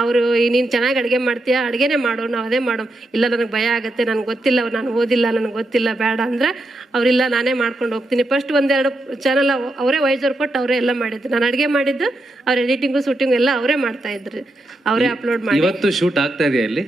ಅವರು ನೀನು ಚೆನ್ನಾಗಿ ಅಡುಗೆ ಮಾಡ್ತೀಯಾ? ಅಡುಗೆನೇ ಮಾಡು ನಾವು ಅದೇ ಮಾಡು ಇಲ್ಲ ನನಗೆ ಭಯ ಆಗುತ್ತೆ ನನಗೆ ಗೊತ್ತಿಲ್ಲ ನಾನು ಓದಿಲ್ಲ ನನಗೆ ಗೊತ್ತಿಲ್ಲ ಬೇಡ. ಅಂದರೆ ಅವರಿಲ್ಲ ನಾನೇ ಮಾಡ್ಕೊಂಡು ಹೋಗ್ತೀನಿ. ಫಸ್ಟ್ ಒಂದೆರಡು ಚಾನಲ್ ಅವರೇ ವೈಸರ್ ಕೊಟ್ಟು ಅವರೇ ಎಲ್ಲ ಮಾಡಿದ್ರು. ನಾನು ಅಡುಗೆ ಮಾಡಿದ್ದು ಅವ್ರ ಎಡಿಟಿಂಗು ಶೂಟಿಂಗು ಎಲ್ಲ ಅವರೇ ಮಾಡ್ತಾ ಇದ್ರು. ಅವರೇ ಅಪ್ಲೋಡ್ ಮಾಡಿ. ಇವತ್ತು ಶೂಟ್ ಆಗ್ತಾ ಇದೆಯಾ ಇಲ್ಲಿ?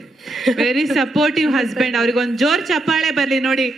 ವೆರಿ ಸಪೋರ್ಟಿವ್ ಹಸ್ಬೆಂಡ್ ಅವ್ರಿಗೆ ಒಂದು ಜೋರ್ ಚಪ್ಪಾಳೆ ಬರಲಿ ನೋಡಿ.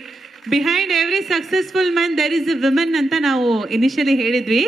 Behind every successful man there is a women ಅಂತ ನಾವು ಇನಿಷಿಯಲಿ ಹೇಳಿದ್ವಿ.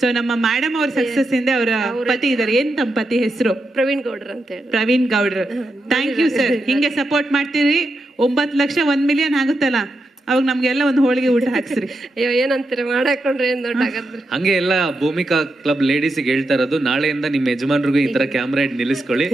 ಸೊ ನಮ್ಮ ಮೇಡಮ್ ಅವ್ರ ಸಕ್ಸಸ್ ಇಂದ ಅವರ ಪತಿ ಇದಾರೆ ಏನ್ ತಮ್ಮ ಪತಿ ಹೆಸರು? ಪ್ರವೀಣ್ ಗೌಡ್ರ ಅಂತ ಹೇಳಿ. ಪ್ರವೀಣ್ ಗೌಡ್ರು. ಥ್ಯಾಂಕ್ ಯು ಸರ್ ಹಿಂಗೆ ಸಪೋರ್ಟ್ ಮಾಡ್ತೀರಿ. ಒಂಬತ್ತು ಲಕ್ಷ ಒಂದ್ ಮಿಲಿಯನ್ ಆಗುತ್ತಲ್ಲ? ಅವಾಗ ನಮ್ಗೆಲ್ಲ ಒಂದು ಹೋಳಿಗೆ ಊಟ ಹಾಕ್ಸ್ರಿ. ಅಯ್ಯೋ ಏನಂತೀರಿ? ಮಾಡಾಕೊಂಡ್ರೆ ಏನ್ ದೊಡ್ಡ ಆಗದ್ರಿ ಹಂಗೆ ಎಲ್ಲ ಭೂಮಿಕಾ ಕ್ಲಬ್ ಲೇಡೀಸಿಗೆ ಹೇಳ್ತಾ ಇರೋದು ನಾಳೆಯಿಂದ ನಿಮ್ಮ ಯಜಮಾನ್ರಿಗೂ ಈ ತರ ಕ್ಯಾಮ್ರಾ ಇಟ್ಟು ನಿಲ್ಲಿಸ್ಕೊಳ್ಳಿ.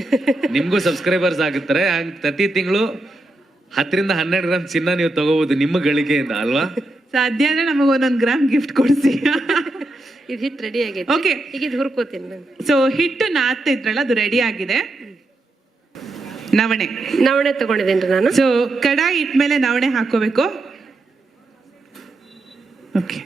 ನಿಮ್ಗೂ ಸಬ್ಸ್ಕ್ರೈಬರ್ಸ್ ಆಗುತ್ತಾರೆ ಹಂಗ್ ಪ್ರತಿ ತಿಂಗಳು ಹತ್ತರಿಂದ ಹನ್ನೆರಡು ಗ್ರಾಮ್ ಚಿನ್ನ ನೀವು ತಗೋಬಹುದು ನಿಮ್ಮ ಗಳಿಕೆಯಿಂದ ಅಲ್ವಾ? ಸಾಧ್ಯ ಅಂದ್ರೆ ನಮಗೆ ಒಂದೊಂದು ಗ್ರಾಮ್ ಗಿಫ್ಟ್ ಕೊಡಿಸಿ. ಇದು ಹಿಟ್ ರೆಡಿ ಆಗಿದೆ ಓಕೆ ಈಗ ಇದು ಹುರ್ಕೋತೀನಿ ನಾನು. ಸೊ ಹಿಟ್ಟು ನಾದ್ತಾ ಇದ್ರಲ್ಲ ಅದು ರೆಡಿ ಆಗಿದೆ. ನವಣೆ. ನವಣೆ ತಗೊಂಡಿದ್ದೀನಿ ನಾನು. ಸೊ ಕಡಾಯಿ ಇಟ್ಮೇಲೆ ನವಣೆ ಹಾಕೋಬೇಕು. ಓಕೆ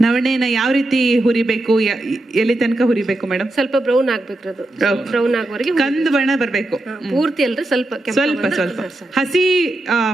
ನವಣೆನ ಯಾವ ರೀತಿ ಹುರಿಬೇಕು ಎಲ್ಲಿ ತನಕ ಹುರಿಬೇಕು ಮೇಡಮ್ ಸ್ವಲ್ಪ ಬ್ರೌನ್ ಆಗ್ಬೇಕು ಅದು. ಬ್ರೌನ್. ಆಗುವವರೆಗೆ ಕಂದು ಬಣ್ಣ ಬರಬೇಕು. ಪೂರ್ತಿ ಅಲ್ರಿ ಸ್ವಲ್ಪ ಸ್ವಲ್ಪ ಸ್ವಲ್ಪ. ಹಸಿ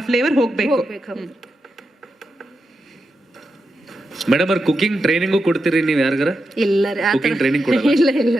ಫ್ಲೇವರ್ ಹೋಗ್ಬೇಕು. ಮೇಡಮ್ ಅವ್ರ ಕುಕಿಂಗ್ ಟ್ರೈನಿಂಗು ಕೊಡ್ತೀರಿ ನೀವು ಯಾರಿಗಾರ? ಇಲ್ಲ ಥರ- training ಕೊಡಲ್ಲ? ಇಲ್ಲ ಇಲ್ಲ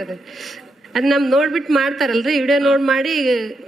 ಅದ್ ನಮ್ ನೋಡ್ಬಿಟ್ಟು ಮಾಡ್ತಾರಲ್ರಿ? ವಿಡಿಯೋ ನೋಡ್ ಮಾಡಿ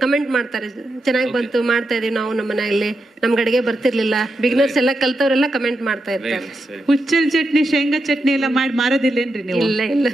ಕಮೆಂಟ್ ಮಾಡ್ತಾರೆ. ಚೆನ್ನಾಗಿ ಬಂತು ಮಾಡ್ತಾ ಇದೀವಿ ನಾವು ನಮ್ಮ ಮನೆಯಲ್ಲಿ. ನಮ್ಗೆ ಅಡಿಗೆ ಬರ್ತಿರ್ಲಿಲ್ಲ. ಬಿಗ್ನರ್ಸ್ ಎಲ್ಲ ಕಲ್ತವ್ರೆಲ್ಲ ಕಮೆಂಟ್ ಮಾಡ್ತಾ ಇರ್ತಾರೆ. ಹುಚ್ಚಲ್ ಚಟ್ನಿ ಶೇಂಗಾ ಚಟ್ನಿ ಎಲ್ಲ ಮಾಡಿ ಮಾರೋದಿಲ್ಲೇನ್ರಿ ನೀವು? ಇಲ್ಲ ಇಲ್ಲ.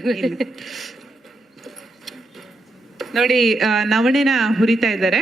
ನೋಡಿ ಆ, ನವಣೆನ ಹುರಿತಾ ಇದ್ದಾರೆ.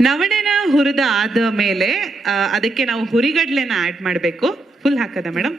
ನವಣೆನ ಹುರಿದ ಆದ ಮೇಲೆ ಅದಕ್ಕೆ ನಾವು ಹುರಿಗಡ್ಲೆನ ಆಡ್ ಮಾಡಬೇಕು. ಫುಲ್ ಹಾಕದ ಮೇಡಮ್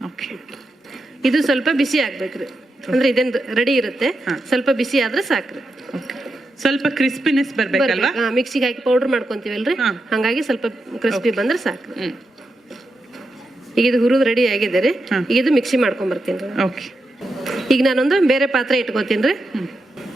ಓಕೆ ಇದು ಸ್ವಲ್ಪ ಬಿಸಿ ಆಗ್ಬೇಕ್ರಿ. ಅಂದ್ರೆ ಇದೇನ್ ರೆಡಿ ಇರುತ್ತೆ. ಸ್ವಲ್ಪ ಬಿಸಿ ಆದ್ರೆ ಸಾಕ್ರಿ. ಸ್ವಲ್ಪ ಕ್ರಿಸ್ಪಿನೆಸ್ ಬರ್ಬೇಕಲ್ವಾ? ಮಿಕ್ಸಿಗೆ ಹಾಕಿ ಪೌಡರ್ ಮಾಡ್ಕೊಂತೀವಲ್ರಿ ಹಂಗಾಗಿ ಸ್ವಲ್ಪ ಕ್ರಿಸ್ಪಿ ಬಂದ್ರೆ ಸಾಕ್ರಿ. ಹ್ಮ್. ಈಗ ಇದು ಹುರಿದು ರೆಡಿ ಆಗಿದೆ ರೀ. ಈಗ ಇದು ಮಿಕ್ಸಿ ಮಾಡ್ಕೊಂಡ್ ಬರ್ತೀನಿ ಓಕೆ ಈಗ ನಾನೊಂದು ಬೇರೆ ಪಾತ್ರೆ ಇಟ್ಕೋತೀನಿ ರೀ.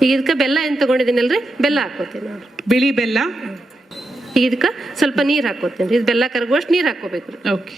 ಈಗ ಇದಕ್ಕೆ ಬೆಲ್ಲ ಏನ್ ತಗೊಂಡಿದ್ದೀನಲ್ರಿ ಬೆಲ್ಲ ಹಾಕೋತೀನಿ ನೋಡ್ರಿ. ಬಿಳಿ ಬೆಲ್ಲ? ಈಗ ಇದಕ್ಕೆ ಸ್ವಲ್ಪ ನೀರ್ ಹಾಕೋತೀನಿ ಇದು ಬೆಲ್ಲ ಕರಗುವಷ್ಟು ನೀರ್ ಹಾಕೋಬೇಕ್ರಿ ಓಕೆ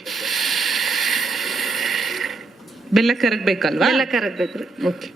ಬೆಲ್ಲ ಕರಗ್ಬೇಕಲ್ವಾ? ಬೆಲ್ಲ ಕರಗ್ಬೇಕ್ರಿ ಓಕೆ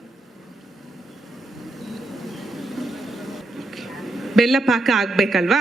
ಬೆಲ್ಲ ಪಾಕ ಆಗ್ಬೇಕಲ್ವಾ?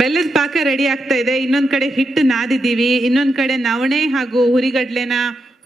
ಬೆಲ್ಲದ ಪಾಕ ರೆಡಿ ಆಗ್ತಾ ಇದೆ. ಇನ್ನೊಂದ್ ಕಡೆ ಹಿಟ್ಟು ನಾದಿದೀವಿ ಇನ್ನೊಂದ್ ಕಡೆ ನವಣೆ ಹಾಗೂ ಹುರಿಗಡ್ಲೆನ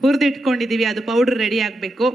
ಹುರಿದಿಟ್ಕೊಂಡಿದೀವಿ ಅದು ಪೌಡರ್ ರೆಡಿ ಆಗ್ಬೇಕು.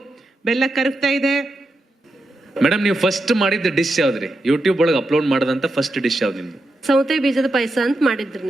ಬೆಲ್ಲ ಕರಗ್ತಾ ಇದೆ. ಮೇಡಮ್ ನೀವು ಫಸ್ಟ್ ಮಾಡಿದ ಡಿಶ್ ಯಾವ್ದ್ರಿ? ಯೂಟ್ಯೂಬ್ ಒಳಗೆ ಅಪ್ಲೋಡ್ ಮಾಡದಂತ ಫಸ್ಟ್ ಡಿಶ್ ಯಾವ್ದು ನಿಮ್ದು? ಸೌತೆ ಬೀಜದ ಪಾಯಸ ಅಂತ ಮಾಡಿದ್ರಿ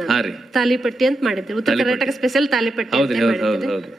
ತಾಲಿಪಟ್ಟಿ ಅಂತ ಮಾಡಿದ್ರಿ. ಉತ್ತರ ಕರ್ನಾಟಕ ಸ್ಪೆಷಲ್ ತಾಲಿಪಟ್ಟಿ ಹೌದ್ರಿ ಹೌದು ಹೌದು ಹೌದು.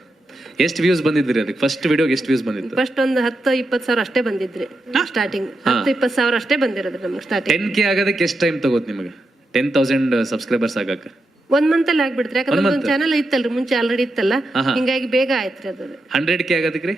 ಎಷ್ಟು ವ್ಯೂಸ್ ಬಂದಿದ್ರಿ ಅದಕ್ಕೆ? ಫಸ್ಟ್ ವಿಡಿಯೋಗೆ ಎಷ್ಟು ವ್ಯೂಸ್ ಬಂದಿತ್ತು? ಫಸ್ಟ್ ಒಂದು ಹತ್ತು ಇಪ್ಪತ್ತು ಸಾವಿರ ಅಷ್ಟೇ ಬಂದಿದ್ರಿ ಸ್ಟಾರ್ಟಿಂಗ್ ಹತ್ತು ಇಪ್ಪತ್ತು ಸಾವಿರ ಅಷ್ಟೇ ಬಂದಿರೋದು ನಮ್ಗೆ ಸ್ಟಾರ್ಟಿಂಗ್ ಟೆನ್ ಕೆ ಆಗೋದಕ್ಕೆ ಎಷ್ಟು ಟೈಮ್ ತಗೋತ್ ನಿಮಗೆ? ಟೆನ್ ತೌಸಂಡ್ ಸಬ್ಸ್ಕ್ರೈಬರ್ಸ್ ಆಗಕ್ಕೆ? ಒಂದ್ ಮಂತ್ ಅಲ್ಲಿ ಆಗ್ಬಿಡ್ತ್ರಿ. ಯಾಕಂದ್ರೆ ಒಂದು ಚಾನಲ್ ಇತ್ತಲ್ರಿ ಮುಂಚೆ ಆಲ್ರೆಡಿ ಇತ್ತಲ್ಲ. ಹಿಂಗಾಗಿ ಬೇಗ ಆಯ್ತ್ರಿ ಅದು. ಹಂಡ್ರೆಡ್ ಕೆ ಆಗೋದಕ್ಕೆ ರೀ?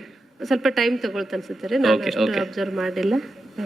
ಸ್ವಲ್ಪ ಟೈಮ್ ತಗೊಳ್ತ ಅನ್ಸುತ್ತೆ ರೀ. ನಾನು ಅಷ್ಟು ಅಬ್ಸರ್ವ್ ಮಾಡಿಲ್ಲ.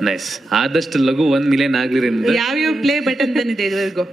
ನೈಸ್ ಆದಷ್ಟು ಲಘು ಒಂದ್ ಮಿಲಿಯನ್ ಆಗ್ಲಿ ಯಾವ ನಿಮ್ದು. ಯಾವ್ಯಾವ ಪ್ಲೇ ಬಟನ್ ಬಂದಿದೆ ಇದುವರೆಗೂ?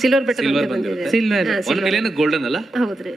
ಸಿಲ್ವರ್ ಬಟನ್ Silver ಬಂದಿದೆ. ಸಿಲ್ವರ್ ಒಂದ್ ಮಿಲಿಯನ್ ಗೋಲ್ಡನ್ ಅಲ್ಲ? ಹೌದ್ರಿ.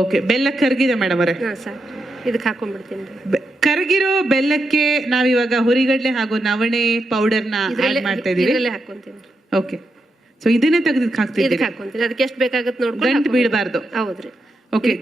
ಓಕೆ ಬೆಲ್ಲ ಕರಗಿದೆ ಮೇಡಮ್ ಅವರೇ. ಹಾ ಸಾಕು ಇದಕ್ಕೆ ಹಾಕೊಂಡ್ಬಿಡ್ತೀನಿ. ರೀ ಬೆ- ಕರಗಿರೋ ಬೆಲ್ಲಕ್ಕೆ ನಾವಿವಾಗ ಹುರಿಗಡ್ಲೆ ಹಾಗೂ ನವಣೆ ಪೌಡರ್ನ ಆಡ್ ಮಾಡ್ತಾ ಇದೀವಿ. ಇದ್ರಲ್ಲೇ ಹಾಕೊಂತೀನಿ. ಓಕೆ ಸೊ ಇದನ್ನೇ ತೆಗೆದಕ್ಕೆ ಹಾಕ್ತಿದ್ದೀವಿ ಇದಕ್ಕೆ ಹಾಕೊಂತೀನಿ. ಅದಕ್ಕೆ ಎಷ್ಟು ಬೇಕಾಗುತ್ತೆ ನೋಡ್ಕೊಂಡು ಗಂಟು ಹಾಕೊಂಡ್ಬಿಡ್ತೀನಿ. ಬೀಳಬಾರ್ದು. ಹೌದ್ರಿ. ಓಕೆ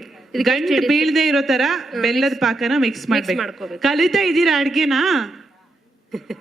ಗಂಟು ಬೀಳದೆ ಇರೋ ತರ ಬೆಲ್ಲದ ಪಾಕನ ಮಿಕ್ಸ್ ಮಾಡ್ಬೇಕು. ಮಾಡ್ಕೋಬೇಕು. ಕಲಿತಾ ಇದ್ದೀರಾ ಅಡ್ಗೆನಾ?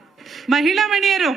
ಮಹಿಳಾ ಮಣಿಯರು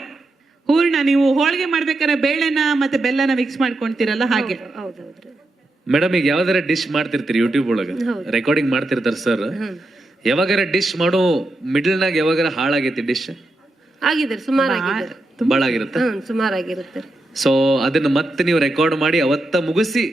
ಹೂರ್ಣ ನೀವು ಹೋಳಿಗೆ ಮಾಡ್ಬೇಕಾದ್ರೆ ಬೇಳೆನ ಮತ್ತೆ ಬೆಲ್ಲನ ಮಿಕ್ಸ್ ಮಾಡ್ಕೊಂತೀರಲ್ಲ ಹಾಗೆ. ಹೌದೌದ್ರಿ ಮೇಡಮ್ ಈಗ ಯಾವ್ದಾರ ಡಿಶ್ ಮಾಡ್ತಿರ್ತೀರಿ ಯೂಟ್ಯೂಬ್ ಒಳಗ? ರೆಕಾರ್ಡಿಂಗ್ ಮಾಡ್ತಿರ್ತಾರ ಸರ್ ಯಾವಾಗಾರ ಡಿಶ್ ಮಾಡೋ ಮಿಡಲ್ನಾಗ ಯಾವಾಗಾರ ಹಾಳಾಗೈತಿ ಡಿಶ್ ಆಗಿದೆ ಸುಮಾರು ಆಗಿದೆ. ಭಾಳ ಆಗಿರುತ್ತೆ ಹ್ಮ್ ಸೊ ಅದನ್ನ ಮತ್ತೆ ನೀವು ರೆಕಾರ್ಡ್ ಮಾಡಿ ಅವತ್ತ ಮುಗಿಸಿ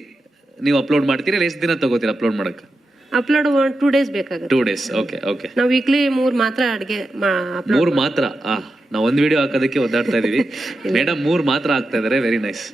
ನೀವು ಅಪ್ಲೋಡ್ ಮಾಡ್ತೀರಿ ಇಲ್ಲ ಎಷ್ಟು ದಿನ ತಗೋತೀರಿ ಅಪ್ಲೋಡ್ ಮಾಡಕ್ಕೆ ಅಪ್ಲೋಡ್ ಒನ್ ಟೂ ಡೇಸ್ ಬೇಕಾಗುತ್ತೆ. ಟೂ ಡೇಸ್ ಓಕೆ ಓಕೆ ನಾವು ವೀಕ್ಲಿ ಮೂರ್ ಮಾತ್ರ ಅಡ್ಗೆ ಅಪ್ಲೋಡ್ ಮೂರ್ ಮಾತ್ರ? ಆ ನಾವು ಒಂದ್ ವಿಡಿಯೋ ಹಾಕೋದಕ್ಕೆ ಒದ್ದಾಡ್ತಾ ಇದೀವಿ. ಮೇಡಮ್ ಮೂರ್ ಮಾತ್ರ ಆಗ್ತಾ ಇದಾರೆ ವೆರಿ ನೈಸ್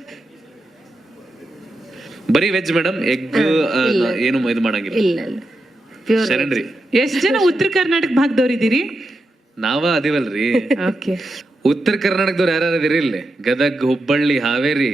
ಬರೀ ವೆಜ್ ಮೇಡಮ್ ಎಗ್ ಏನು ಇದು ಮಾಡಂಗಿಲ್ಲ. ಇಲ್ಲ ಇಲ್ಲ. ಪ್ಯೂರ್ ಶರಣ್ರಿ ಎಷ್ಟ್ ಜನ ಉತ್ತರ ಕರ್ನಾಟಕ ಭಾಗದವ್ರು ಇದೀರಿ? ನಾವ ಅದಿವಲ್ರಿ. ಓಕೆ. ಉತ್ತರ ಕರ್ನಾಟಕದವ್ರು ಯಾರು ಇದೀರಿ ಇಲ್ಲಿ? ಗದಗ್ ಹುಬ್ಬಳ್ಳಿ ಹಾವೇರಿ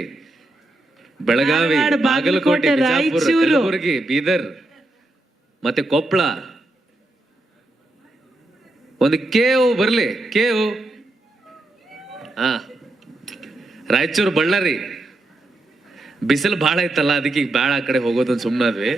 ಬೆಳಗಾವಿ ಧಾರವಾಡ, ಬಾಗಲಕೋಟೆ ಬಾಗಲಕೋಟೆ, ಬಿಜಾಪುರ ರಾಯಚೂರು. ಕಲಬುರಗಿ ಬೀದರ್ ಮತ್ತೆ ಕೊಪ್ಪಳ ಒಂದು ಕೇವು ಬರ್ಲಿ ಕೇವು ಹಾ ರಾಯಚೂರು ಬಳ್ಳಾರಿ. ಬಿಸಿಲು ಭಾಳ ಇತ್ತಲ್ಲ ಅದಕ್ಕೆ ಈಗ ಬ್ಯಾಳ ಆ ಕಡೆ ಹೋಗೋದು ಸುಮ್ಮನಾದ್ವಿ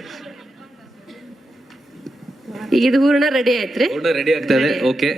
ಈಗ ಇದು ಹೂರ್ಣ ರೆಡಿ ಆಯ್ತ್ರಿ? ಹೂರ್ಣ ರೆಡಿ ಆಗ್ತಾ ಇದೆ ಓಕೆ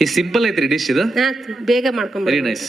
ಈ ಸಿಂಪಲ್ ಐತ್ರಿ ಡಿಶ್ ಇದು. ಹಾ ಬೇಗ ಮಾಡ್ಕೊಂಡ್ ವೆರಿ ನೈಸ್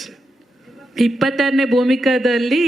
ಇಪ್ಪತ್ತಾರನೇ ಭೂಮಿಕಾದಲ್ಲಿ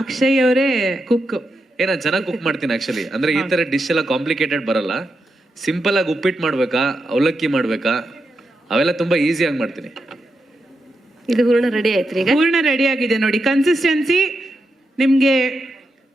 ಅಕ್ಷಯ್ ಅವರೇ ಕುಕ್ ಏನ ನಾನು ಚೆನ್ನಾಗಿ ಕುಕ್ ಮಾಡ್ತೀನಿ ಆಕ್ಚುಲಿ ಅಂದ್ರೆ ಈ ತರ ಡಿಶ್ ಎಲ್ಲ ಕಾಂಪ್ಲಿಕೇಟೆಡ್ ಬರಲ್ಲ. ಸಿಂಪಲ್ ಆಗಿ ಉಪ್ಪಿಟ್ಟು ಮಾಡ್ಬೇಕಾ ಅವಲಕ್ಕಿ ಮಾಡ್ಬೇಕಾ ಅವೆಲ್ಲ ತುಂಬಾ ಈಸಿಯಾಗಿ ಮಾಡ್ತೀನಿ. ಇದು ಹೂರ್ಣ ರೆಡಿ ಆಯ್ತು ಈಗ? ಪೂರ್ಣ ರೆಡಿ ಆಗಿದೆ ನೋಡಿ. ಕನ್ಸಿಸ್ಟೆನ್ಸಿ ನಿಮ್ಗೆ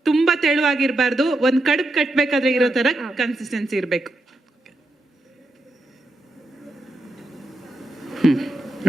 ತುಂಬಾ ತೆಳುವಾಗಿರ್ಬಾರ್ದು. ಒಂದ್ ಕಡುಬು ಕಟ್ಬೇಕಾದ್ರೆ ಇರೋ ತರ ಕನ್ಸಿಸ್ಟೆನ್ಸಿ ಇರ್ಬೇಕು.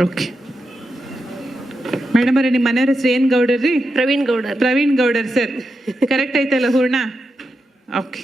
ಓಕೆ ಮೇಡಮ್ ಅವ್ರೆ ನಿಮ್ಮ ಮನೆಯವ್ರ ಹೆಸರು ಏನ್ ಗೌಡರ್ರಿ ಪ್ರವೀಣ್ ಗೌಡರ್. ಪ್ರವೀಣ್ ಗೌಡರ್ ಸರ್. ಕರೆಕ್ಟ್ ಐತಲ್ಲ ಹೂರ್ಣ? ಓಕೆ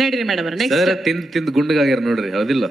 ನಡೀರಿ ಮೇಡಮ್ ಸರ್ ತಿಂದ್ ತಿಂದ್ ಗುಂಡಗಾಗ್ಯಾರ ನೋಡ್ರಿ ಹೌದಿಲ್ಲ.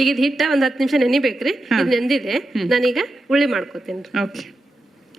ಈಗ ಇದು ಹಿಟ್ಟ ಒಂದ್ ಹತ್ತು ನಿಮಿಷ ನೆನಿಬೇಕ್ರಿ. ಇದು ನೆಂದಿದೆ. ನಾನೀಗ ಉಳ್ಳಿ ಮಾಡ್ಕೋತೀನಿ ಓಕೆ.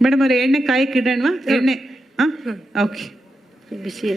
ಮೇಡಮ್ ಅವ್ರ ಎಣ್ಣೆ ಕಾಯಿ ಕಿಡಣ್ವಾ? ಎಣ್ಣೆ ಓಕೆ. ಬಿಸಿ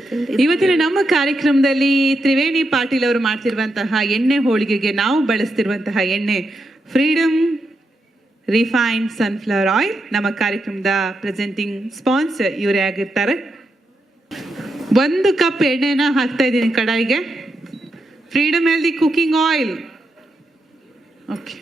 ಇವತ್ತಿನ ನಮ್ಮ ಕಾರ್ಯಕ್ರಮದಲ್ಲಿ ತ್ರಿವೇಣಿ ಪಾಟೀಲ್ ಅವರು ಮಾಡ್ತಿರುವಂತಹ ಎಣ್ಣೆ ಹೋಳಿಗೆಗೆ ನಾವು ಬಳಸ್ತಿರುವಂತಹ ಎಣ್ಣೆ ಫ್ರೀಡಮ್ ರಿಫೈನ್ಡ್ ಸನ್ಫ್ಲವರ್ ಆಯಿಲ್ ನಮ್ಮ ಕಾರ್ಯಕ್ರಮದ ಪ್ರೆಸೆಂಟಿಂಗ್ ಸ್ಪಾನ್ಸರ್ ಇವರೇ ಆಗಿರ್ತಾರೆ. ಒಂದು ಕಪ್ ಎಣ್ಣೆನ ಹಾಕ್ತಾ ಇದ್ದೀನಿ ಕಡಾಯಿಗೆ. Freedom healthy cooking oil okay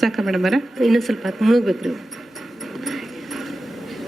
ಸಾಕ ಮೇಡಮ್ ಅವರ? ಇನ್ನೂ ಸ್ವಲ್ಪ ಮುಳುಗ್ಬೇಕು ಹೋಳಿಗೆ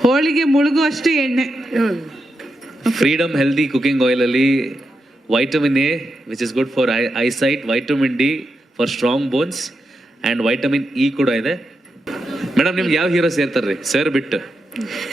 ಹೋಳಿಗೆ ಮುಳುಗುವಷ್ಟು ಎಣ್ಣೆ. ಫ್ರೀಡಮ್ ಹೆಲ್ದಿ ಕುಕಿಂಗ್ ಆಯಿಲ್ ಅಲ್ಲಿ vitamin A which is good for eye eyesight vitamin D for strong bones and vitamin E ಕೂಡ ಇದೆ. ಮೇಡಮ್ ನಿಮ್ಗೆ ಯಾವ ಹೀರೋ ಸೇರ್ತಾರ್ರಿ? ಸರ್ ಬಿಟ್ಟು.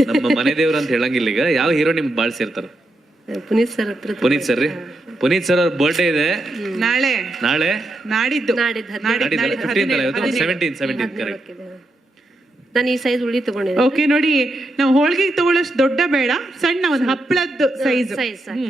ನಮ್ಮ ಮನೆ ದೇವ್ರ ಅಂತ ಹೇಳಂಗಿಲ್ಲ ಈಗ. ಯಾವ ಹೀರೋ ನಿಮ್ಗೆ ಭಾಳ ಸೇರ್ತಾರ? ಪುನೀತ್ ಸರ್ ಹತ್ರ ಪುನೀತ್ ಸರ್ ರೀ? ಪುನೀತ್ ಸರ್ ಅವ್ರ ಬರ್ಡೇ ಇದೆ. ನಾಳೆ. ನಾಳೆ? ನಾಡಿದ್ದು. ನಾಡಿದ್ದು ಹದಿನೇಳು. ನಾಡಿದ್ದು ನಾಡಿದ್ದು ಫಿಫ್ಟೀನ್ ಅಲ್ಲ ಇವತ್ತು ಸೆವೆಂಟೀನ್ ಸೆವೆಂಟೀನ್ ಕರೆಕ್ಟ್ ನಾನು ಈ ಸೈಜ್ ಉಳಿ ತಗೊಂಡಿದ್ದೆ ಓಕೆ ನೋಡಿ ನಾವು ಹೋಳಿಗೆ ತಗೊಳ್ಳೋಷ್ಟು ದೊಡ್ಡ ಬೇಡ ಸಣ್ಣ ಒಂದು ಹಪ್ಪಳದ್ದು ಸೈಜ್ ಸೈಜ್ ಸಾಕು.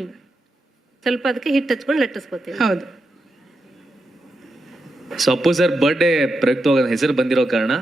ಸ್ವಲ್ಪ ಅದಕ್ಕೆ ಹಿಟ್ಟು ಹಚ್ಕೊಂಡು ಲಟ್ಟಿಸ್ಕೊತೀನಿ ಹೌದು. ಸೊ ಅಪ್ಪು ಸರ್ ಬರ್ಡೇ ಪ್ರಯುಕ್ತವಾಗ ಹೆಸರು ಬಂದಿರೋ ಕಾರಣ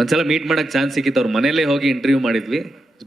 ಒಂದ್ಸಲ ಮೀಟ್ ಮಾಡಕ್ ಚಾನ್ಸ್ ಸಿಕ್ಕಿತ್ತು. ಅವ್ರ ಮನೇಲೆ ಹೋಗಿ ಇಂಟರ್ವ್ಯೂ ಮಾಡಿದ್ವಿ.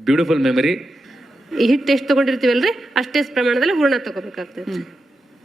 ಬ್ಯೂಟಿಫುಲ್ ಮೆಮರಿ ಈ ಹಿಟ್ಟು ಎಷ್ಟು ತಗೊಂಡಿರ್ತೀವಲ್ರಿ? ಅಷ್ಟೇ ಪ್ರಮಾಣದಲ್ಲಿ ಹೂರ್ಣ ತಗೋಬೇಕಾಗ್ತದೆ.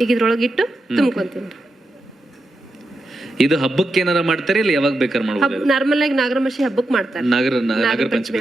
ಈಗ ಇದ್ರೊಳಗೆ ಇಟ್ಟು ತುಂಬ್ಕೊಂತೀನಿ. ಇದು ಹಬ್ಬಕ್ಕೆ ಏನಾರ ಮಾಡ್ತಾರೆ ಇಲ್ಲ ಯಾವಾಗ ಬೇಕಾದ್ರೆ ಮಾಡ್ಬೋದು? ನಾರ್ಮಲ್ ಆಗಿ ನಾಗರಮಶಿ ಹಬ್ಬಕ್ಕೆ ಮಾಡ್ತಾರೆ. ನಾಗರ ನಾಗರ ಪಂಚಮಿ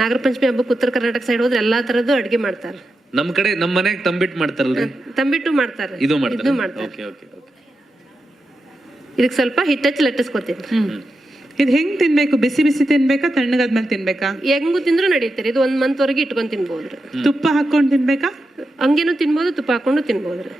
ನಾಗರ ಪಂಚಮಿ ಹಬ್ಬಕ್ಕೆ ಉತ್ತರ ಕರ್ನಾಟಕ ಸೈಡ್ ಹೋದ್ರೆ ಎಲ್ಲಾ ತರದ್ದು ಅಡಿಗೆ ಮಾಡ್ತಾರೆ. ನಮ್ ಕಡೆ ನಮ್ಮ ಮನೆಗೆ ತಂಬಿಟ್ಟು ಮಾಡ್ತಾರಲ್ರಿ? ತಂಬಿಟ್ಟು ಮಾಡ್ತಾರೆ. ಇದು ಮಾಡ್ತಾರೆ? ಇದು ಮಾಡ್ತಾರೆ. Okay okay okay. ಇದಕ್ಕೆ ಸ್ವಲ್ಪ ಹಿಟ್ಟಚ್ಚಿ ಲಟ್ಟಿಸ್ಕೊತೀನಿ. ಇದು ಹೆಂಗ್ ತಿನ್ಬೇಕು? ಬಿಸಿ ಬಿಸಿ ತಿನ್ಬೇಕಾ ತಣ್ಣಗಾದ್ಮೇಲೆ ತಿನ್ಬೇಕಾ? ಹೆಂಗು ತಿಂದ್ರು ನಡೀತಾರೆ. ಇದು ಒಂದ್ ಮಂತ್ ವರೆಗೆ ಇಟ್ಕೊಂಡ್ ತಿನ್ಬೋದ್ರಿ. ತುಪ್ಪ ಹಾಕೊಂಡು ತಿನ್ಬೇಕಾ? ಹಂಗೇನು ತಿನ್ಬೋದು ತುಪ್ಪ ಹಾಕೊಂಡು ತಿನ್ಬೋದ್ರಿ.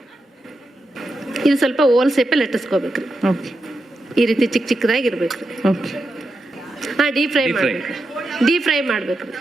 ಇದು ಸ್ವಲ್ಪ ಓಲ್ ಸೇಪೆ ಲಟ್ಟಿಸ್ಕೋಬೇಕ್ರಿ. ಓಕೆ. ಈ ರೀತಿ ಚಿಕ್ಕ ಚಿಕ್ಕದಾಗಿ ಇರ್ಬೇಕ್ರಿ. ಓಕೆ. ಹಾ ಡೀಪ್ ಫ್ರೈ ಮಾಡ್ಬೇಕು ಡೀಪ್ ಫ್ರೈ ಮಾಡ್ಬೇಕ್ರಿ.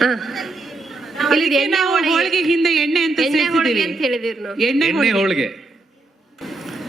ಹಾ. ಇಲ್ಲಿ ಎಣ್ಣೆ ಹೋಳಿಗೆ. ಹಿಂದೆ ಎಣ್ಣೆ ಅಂತ ಎಣ್ಣೆ ಹೋಳಿಗೆ ಅಂತ ಹೇಳಿದಿರಿ ನಾವು. ಎಣ್ಣೆ ಎಣ್ಣೆ ಹೋಳಿಗೆ.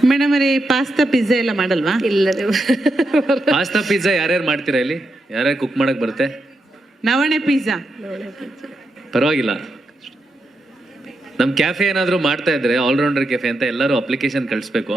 ಮೇಡಮ್ ಅವರೇ ಪಾಸ್ತಾ ಪಿಜ್ಜಾ ಎಲ್ಲ ಮಾಡಲ್ವಾ? ಇಲ್ಲ ಪಾಸ್ತಾ ಪಿಜ್ಜಾ ಯಾರ್ಯಾರು ಮಾಡ್ತೀರಾ ಇಲ್ಲಿ? ಯಾರ್ಯಾರು ಕುಕ್ ಮಾಡಕ್ ಬರುತ್ತೆ? ನವಣೆ ಪಿಜ್ಜಾ ಪರವಾಗಿಲ್ಲ. ನಮ್ಮ ಕ್ಯಾಫೆ ಏನಾದರೂ ಮಾಡ್ತಾ ಇದ್ರೆ ಆಲ್ರೌಂಡರ್ ಕೆಫೆ ಅಂತ ಎಲ್ಲರೂ ಅಪ್ಲಿಕೇಶನ್ ಕಳಿಸ್ಬೇಕು.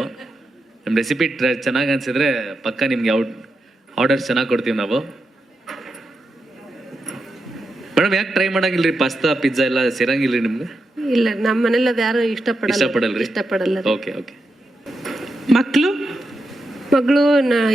ನಮ್ಮ ರೆಸಿಪಿ ಚೆನ್ನಾಗಿ ಅನ್ಸಿದ್ರೆ ಪಕ್ಕ ನಿಮ್ಗೆ ಔಟ್ ಆರ್ಡರ್ಸ್ ಚೆನ್ನಾಗಿ ಕೊಡ್ತೀವಿ ನಾವು. ಮೇಡಮ್ ಯಾಕೆ ಟ್ರೈ ಮಾಡಂಗಿಲ್ರಿ? ಪಾಸ್ತಾ ಪಿಜ್ಜಾ ಎಲ್ಲ ಸೇರಂಗಿಲ್ರಿ ನಿಮ್ಗೆ? ಇಲ್ಲ ನಮ್ಮ ಮನೇಲಿ ಅದು ಯಾರು ಇಷ್ಟಪಡಲ್ಲ. ಇಷ್ಟಪಡಲ್ರಿ? ಇಷ್ಟಪಡಲ್ಲ. ಓಕೆ ಓಕೆ ಮಕ್ಕಳು ಮಗಳು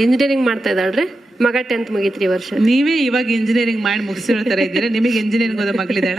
ಇಂಜಿನಿಯರಿಂಗ್ ಮಾಡ್ತಾ ಇದ್ದಾಳ್ರಿ. ಮಗ ಟೆಂತ್ ಮುಗೀತ್ರಿ ಈ ವರ್ಷ. ನೀವೇ ಇವಾಗ ಇಂಜಿನಿಯರಿಂಗ್ ಮಾಡಿ ಮುಗಿಸಿರೋ ತರ ಇದ್ದೀರಾ? ನಿಮಗೆ ಇಂಜಿನಿಯರಿಂಗ್ ಓದೋ ಮಗಳಿದಾಳ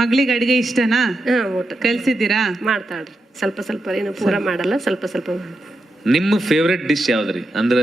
ಮಗಳಿಗೆ ಅಡಿಗೆ ಇಷ್ಟನಾ? ಹಾ ಊಟ. ಕಲ್ಸಿದ್ದೀರಾ? ಮಾಡ್ತಾಳ್ರಿ. ಸ್ವಲ್ಪ ಸ್ವಲ್ಪ ಏನು ಪೂರ ಮಾಡಲ್ಲ ಸ್ವಲ್ಪ ಸ್ವಲ್ಪ ಮಾಡ್ತಾಳೆ. ನಿಮ್ಮ ಫೇವ್ರೆಟ್ ಡಿಶ್ ಯಾವ್ದ್ರಿ? ಅಂದ್ರ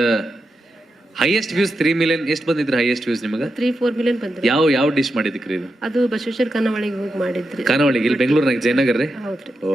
ಹೈಯೆಸ್ಟ್ ವ್ಯೂಸ್ ತ್ರೀ ಮಿಲಿಯನ್ ಎಷ್ಟು ಬಂದಿದ್ರಿ ಹೈಯೆಸ್ಟ್ ವ್ಯೂಸ್ ನಿಮಗೆ? ತ್ರೀ ಫೋರ್ ಮಿಲಿಯನ್ ಬಂದ್ರಿ ಯಾವ ಯಾವ ಡಿಶ್ ಮಾಡಿದ್ರಿ ಇದು? ಅದು ಬಸವೇಶ್ವರ ಕನ್ನವಳಿಗೆ ಹೋಗಿ ಮಾಡಿದ್ರಿ. ಖಾನಾವಳಿಗೆ ಇಲ್ಲಿ ಬೆಂಗಳೂರಿನಾಗ ಜಯನಗರ ರೀ ಹೌದ್ರಿ. ಓ.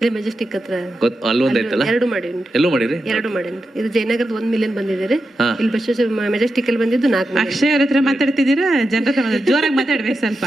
ಇಲ್ಲಿ ಮೆಜೆಸ್ಟಿಕ್ ಹತ್ರ. ಗೊತ್ ಅಲ್ಲೊಂದ್ ಐತಲ್ಲ? ಎರಡು ಮಾಡೀನಿ ಎಲ್ಲೂ ಮಾಡಿರಿ? ಎರಡು ಮಾಡೀನಿ ಇದು ಜಯನಗರದ ಒಂದ್ ಮಿಲಿಯನ್ ಬಂದಿದೆ. ಇಲ್ಲಿ ಬಸವೇಶ್ವರ ಮೆಜೆಸ್ಟಿಕ್ ಅಲ್ಲಿ ಬಂದಿದ್ದು ನಾಲ್ಕು. ಅಕ್ಷಯ್ ಅವ್ರ ಹತ್ರ ಮಾತಾಡ್ತಿದ್ದೀರಾ? ಜನರ ಹತ್ರ ಜೋರಾಗಿ ಮಾತಾಡ್ಬೇಕು ಸ್ವಲ್ಪ.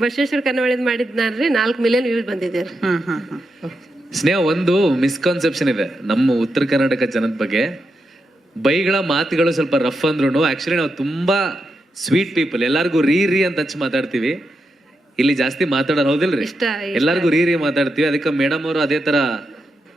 ಬಸವೇಶ್ವರ ಕನ್ನಡ ಮಾಡಿದ್ ನಾನ್ರಿ ನಾಲ್ಕು ಮಿಲಿಯನ್ ವ್ಯೂಸ್ ಬಂದಿದ್ದೀರಿ ಹಾ ಹಾ ಹಾ. ಸ್ನೇಹ ಒಂದು ಮಿಸ್ಕಾನ್ಸೆಪ್ಷನ್ ಇದೆ. ನಮ್ಮ ಉತ್ತರ ಕರ್ನಾಟಕ ಜನದ ಬಗ್ಗೆ. ಬೈಗಳ ಮಾತುಗಳು ಸ್ವಲ್ಪ ರಫ್ ಅಂದ್ರೂ ಆಕ್ಚುಲಿ ನಾವು ತುಂಬಾ ಸ್ವೀಟ್ ಪೀಪಲ್ ಎಲ್ಲರಿಗೂ ರೀ ರೀ ಅಂತ ಹಚ್ಚಿ ಮಾತಾಡ್ತೀವಿ. ಇಲ್ಲಿ ಜಾಸ್ತಿ ಮಾತಾಡೋಣ ಹೌದಿಲ್ರಿ? ಇಷ್ಟ. ಎಲ್ಲರಿಗೂ ರೀ ರೀ ಮಾತಾಡ್ತೀವಿ. ಅದಕ್ಕೆ ಮೇಡಮ್ ಅವರು ಅದೇ ತರ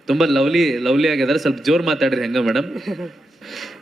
ತುಂಬಾ ಲವ್ಲಿ ಲವ್ಲಿ ಆಗಿದ್ದಾರೆ. ಸ್ವಲ್ಪ ಜೋರ್ ಮಾತಾಡ್ರಿ ಹೆಂಗ ಮೇಡಮ್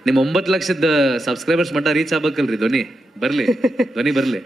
ನಿಮ್ ಒಂಬತ್ತು ಲಕ್ಷದ ಸಬ್ಸ್ಕ್ರೈಬರ್ಸ್ ಮಟ್ಟ ರೀಚ್ ಆಗ್ಬೇಕಲ್ರಿ ಧ್ವನಿ. ಬರ್ಲಿ ಧ್ವನಿ ಬರ್ಲಿ.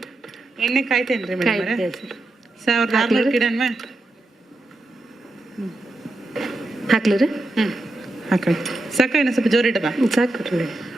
ಎಣ್ಣೆ ಕಾಯ್ತೇನ್ರಿ ಮೇಡಮ್ ಸರ್. ಸಾವಿರದ ಆರ್ನೂರು ಕಿಡನ್ವ? ಹಾಕ್ಲಿ ರೀ ಹ್ಮ್. ಸಾಕ ಇನ್ನು ಸ್ವಲ್ಪ ಜೋರಿಟ್ಟದ ಸಾಕು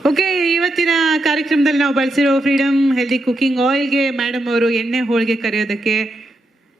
ಓಕೆ ಇವತ್ತಿನ ಕಾರ್ಯಕ್ರಮದಲ್ಲಿ ನಾವು ಬಳಸಿರೋ ಫ್ರೀಡಮ್ ಹೆಲ್ದಿ ಕುಕಿಂಗ್ ಆಯಿಲ್ಗೆ ಮೇಡಮ್ ಅವರು ಎಣ್ಣೆ ಹೋಳಿಗೆ ಕರೆಯೋದಕ್ಕೆ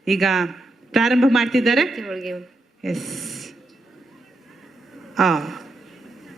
ಈಗ ಪ್ರಾರಂಭ ಮಾಡ್ತಿದ್ದಾರೆ. ಹೋಳಿಗೆ. ಎಸ್ ಆ.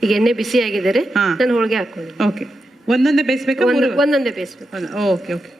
ಈಗ ಎಣ್ಣೆ ಬಿಸಿ ಆಗಿದ್ದಾರೆ. ನಾನು ಹೋಳಿಗೆ ಹಾಕೊಂಡು ಓಕೆ ಒಂದೊಂದೇ ಬೇಯಿಸ್ಬೇಕಾ ಮೂರು ಒಂದೊಂದೇ ಬೇಯಿಸ್ಬೇಕು. ಓಕೆ ಓಕೆ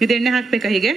ಇದು ಎಣ್ಣೆ ಹಾಕ್ಬೇಕಾ ಹೀಗೆ?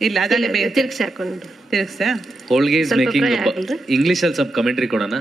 ಇಲ್ಲ ಅದಲ್ಲೇ ತಿರುಗಿಸಿ ತಿರ್ಗಿಸಿ ಹಾಕೊಂಡು ತಿರುಗಿಸ holige is making fry English ಅಲ್ಲಿ ಸ್ವಲ್ಪ ಕಮೆಂಟ್ರಿ ಕೊಡೋಣ.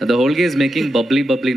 The is making making bubbly bubbly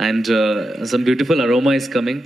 and uh, some beautiful aroma is coming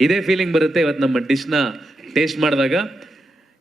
ಇದೇ ಫೀಲಿಂಗ್ ಬರುತ್ತೆ ಇವತ್ತು ನಮ್ಮ ಡಿಶ್ನ ಟೇಸ್ಟ್ ಮಾಡಿದಾಗ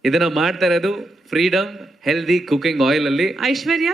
ಇದನ್ನ ಮಾಡ್ತಾ ಇರೋದು ಫ್ರೀಡಮ್ ಹೆಲ್ದಿ ಕುಕಿಂಗ್ ಆಯಿಲ್ ಅಲ್ಲಿ. ಐಶ್ವರ್ಯ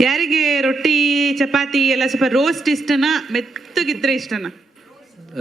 ಯಾರಿಗೆ ರೊಟ್ಟಿ ಚಪಾತಿ ಎಲ್ಲ ಸ್ವಲ್ಪ ರೋಸ್ಟ್ ಇಷ್ಟನಾ ಮೆತ್ತಗಿದ್ರೆ ಇಷ್ಟನಾ?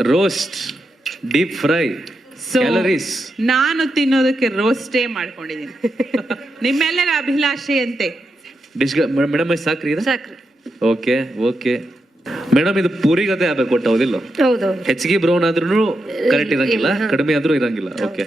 Roast deep fry so calories ನಾನು ತಿನ್ನೋದಕ್ಕೆ ರೋಸ್ಟೇ ಮಾಡ್ಕೊಂಡಿದ್ದೀನಿ. ನಿಮ್ಮೆಲ್ಲರ ಅಭಿಲಾಷೆ ಅಂತೆ ಡಿಶ್ ಮೇಡಮ್ ಸಾಕ್ರಿ ಇದು? ಸಾಕ್ರಿ. ಓಕೆ ಓಕೆ ಮೇಡಮ್ ಇದು ಪೂರಿ ಗತೆ ಆಗ್ಬೇಕು ಕೊಟ್ಟ ಹೌದಿಲ್ಲ ಹೌದೌದು ಹೆಚ್ಚಿಗೆ ಬ್ರೌನ್ ಆದ್ರೂ ಕರೆಕ್ಟ್ ಇರಂಗಿಲ್ಲ ಕಡಿಮೆ ಆದ್ರೂ ಇರಂಗಿಲ್ಲ. ಓಕೆ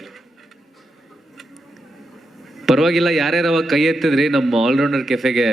ಪರವಾಗಿಲ್ಲ ಯಾರ್ಯಾರು ಅವಾಗ ಕೈ ಎತ್ತಿದ್ರಿ ನಮ್ಮ ಆಲ್ರೌಂಡರ್ ಕೆಫೆಗೆ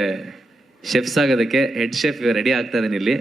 ಶೆಫ್ಸ್ ಆಗೋದಕ್ಕೆ ಹೆಡ್ ಶೆಫ್ ರೆಡಿ ಆಗ್ತಾ ಇದ್ದೀನಿ ಇಲ್ಲಿ.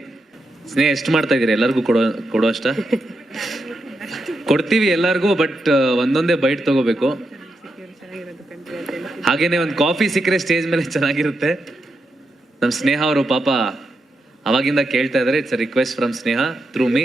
ಸ್ನೇಹ ಎಷ್ಟು ಮಾಡ್ತಾ ಇದೀರಿ ಎಲ್ಲರಿಗೂ ಕೊಡೋ ಕೊಡೋ ಅಷ್ಟ? ಕೊಡ್ತೀವಿ ಎಲ್ಲರಿಗೂ ಬಟ್ ಒಂದೊಂದೇ ಬೈಟ್ ತಗೋಬೇಕು. ಹಾಗೇನೆ ಒಂದು ಕಾಫಿ ಸಿಕ್ಕರೆ ಸ್ಟೇಜ್ ಮೇಲೆ ಚೆನ್ನಾಗಿರುತ್ತೆ. ನಮ್ಮ ಸ್ನೇಹ ಅವರು ಪಾಪ ಅವಾಗಿಂದ ಕೇಳ್ತಾ ಇದಾರೆ it's request from Sneha through me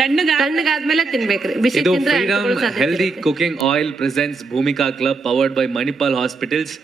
ತಣ್ಣಗ ತಣ್ಣಗಾದ್ಮೇಲೆ ತಿನ್ಬೇಕ್ರಿ ಬಿಸಿ ಇದು ತಿಂದ್ರೆ ಫ್ರೀಡಮ್ ಅಂಟ್ಕೊಳ್ಳೋ ಸಾಧ್ಯತೆ ಹೆಲ್ದಿ ಇರುತ್ತೆ. Cooking oil presents Bhoomika club powered by Manipal hospitals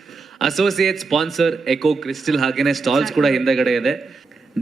associate sponsor echo crystal ಹಾಗೇನೆ ಸ್ಟಾಲ್ಸ್ ಕೂಡ ಹಿಂದೆಗಡೆ ಇದೆ.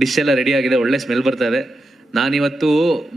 ಡಿಶ್ ಎಲ್ಲ ರೆಡಿ ಆಗಿದೆ ಒಳ್ಳೆ ಸ್ಮೆಲ್ ಬರ್ತಾ ಇದೆ. ನಾನಿವತ್ತು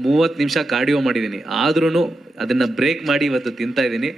ಮೂವತ್ತು ನಿಮಿಷ ಕಾರ್ಡಿಯೋ ಮಾಡಿದ್ದೀನಿ. ಆದ್ರೂ ಅದನ್ನ ಬ್ರೇಕ್ ಮಾಡಿ ಇವತ್ತು ತಿಂತಾ ಇದ್ದೀನಿ.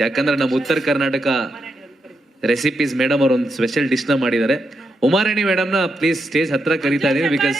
ಯಾಕಂದ್ರೆ ನಮ್ಮ ಉತ್ತರ ಕರ್ನಾಟಕ ರೆಸಿಪೀಸ್ ಮೇಡಮ್ ಅವರು ಒಂದು ಸ್ಪೆಷಲ್ ಡಿಶ್ನ ಮಾಡಿದ್ದಾರೆ. ಉಮಾರಾಣಿ ಮೇಡಮ್ನ ಪ್ಲೀಸ್ ಸ್ಟೇಜ್ ಹತ್ರ ಕರಿತಾ ಇದೀನಿ because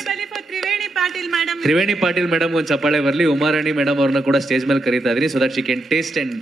Triveni Patil madam Triveni Patil madam ಒಂದು ಚಪ್ಪಾಳೆ ಬರಲಿ ಉಮಾರಾಣಿ ಮೇಡಮ್ ಅವ್ರನ್ನ ಕೂಡ ಸ್ಟೇಜ್ ಮೇಲೆ ಕರೀತಾ ಇದೀನಿ so that she can taste and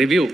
review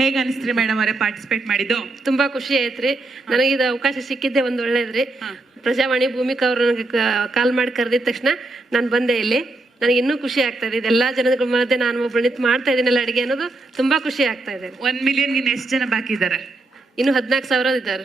ಹೇಗ ಅನಿಸ್ತ್ರಿ ಮೇಡಮ್ ಅವರೇ ಪಾರ್ಟಿಸಿಪೇಟ್ ಮಾಡಿದ್ದು? ತುಂಬಾ ಖುಷಿ ಆಯ್ತ್ರಿ. ನನಗೆ ಇದು ಅವಕಾಶ ಸಿಕ್ಕಿದ್ದೆ ಒಂದು ಒಳ್ಳೇದ್ರಿ. ಪ್ರಜಾವಾಣಿ ಭೂಮಿಕಾ ಅವ್ರು ನನಗೆ ಕಾಲ್ ಮಾಡಿ ಕರೆದಿದ ತಕ್ಷಣ ನಾನು ಬಂದೆ ಇಲ್ಲಿ. ನನಗೆ ಇನ್ನೂ ಖುಷಿ ಆಗ್ತಾ ಇದೆ. ಇದೆಲ್ಲಾ ಜನಗಳ ಮಧ್ಯೆ ನಾನು ಪ್ರಣಿತ್ ಮಾಡ್ತಾ ಇದ್ದೀನಲ್ಲ ಅಡಿಗೆ ಅನ್ನೋದು ತುಂಬಾ ಖುಷಿ ಆಗ್ತಾ ಇದೆ. ಒಂದ್ ಮಿಲಿಯನ್ ಇನ್ನು ಎಷ್ಟು ಜನ ಬಾಕಿ ಇದ್ದಾರೆ ಇನ್ನು ಹದಿನಾಲ್ಕು ಸಾವಿರ ಇದ್ದಾರೆ.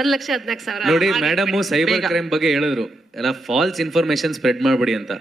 ಒಂದ್ ಲಕ್ಷ ಹದಿನಾಲ್ಕು ಸಾವಿರ. ನೋಡಿ ಮೇಡಮ್ ಸೈಬರ್ ಕ್ರೈಮ್ ಬಗ್ಗೆ ಹೇಳಿದ್ರು. ಎಲ್ಲ ಫಾಲ್ಸ್ ಇನ್ಫಾರ್ಮೇಶನ್ ಸ್ಪ್ರೆಡ್ ಮಾಡ್ಬಿಡಿ ಅಂತ.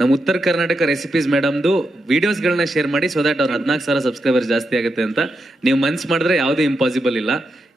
ನಮ್ಮ ಉತ್ತರ ಕರ್ನಾಟಕ ರೆಸಿಪೀಸ್ ಮೇಡಮ್ದು ವಿಡಿಯೋಸ್ಗಳನ್ನ ಶೇರ್ ಮಾಡಿ ಸೊ ದಟ್ ಅವ್ರ ಹದಿನಾಲ್ಕು ಸಾವಿರ ಸಬ್ಸ್ಕ್ರೈಬರ್ಸ್ ಜಾಸ್ತಿ ಆಗುತ್ತೆ ಅಂತ. ನೀವು ಮನ್ಸ್ ಮಾಡಿದ್ರೆ ಯಾವುದೂ ಇಂಪಾಸಿಬಲ್ ಇಲ್ಲ.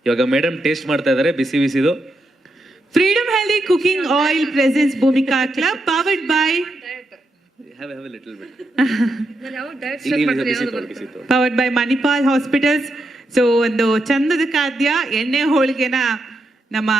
ಇವಾಗ ಮೇಡಮ್ ಟೇಸ್ಟ್ ಮಾಡ್ತಾ ಇದ್ದಾರೆ ಬಿಸಿ ಬಿಸಿದು. Freedom healthy cooking oil presents Bhoomika club powered by powered by Manipal hospitals so ಒಂದು ಚಂದದ ಖಾದ್ಯ ಎಣ್ಣೆ ಹೋಳಿಗೆನ ನಮ್ಮ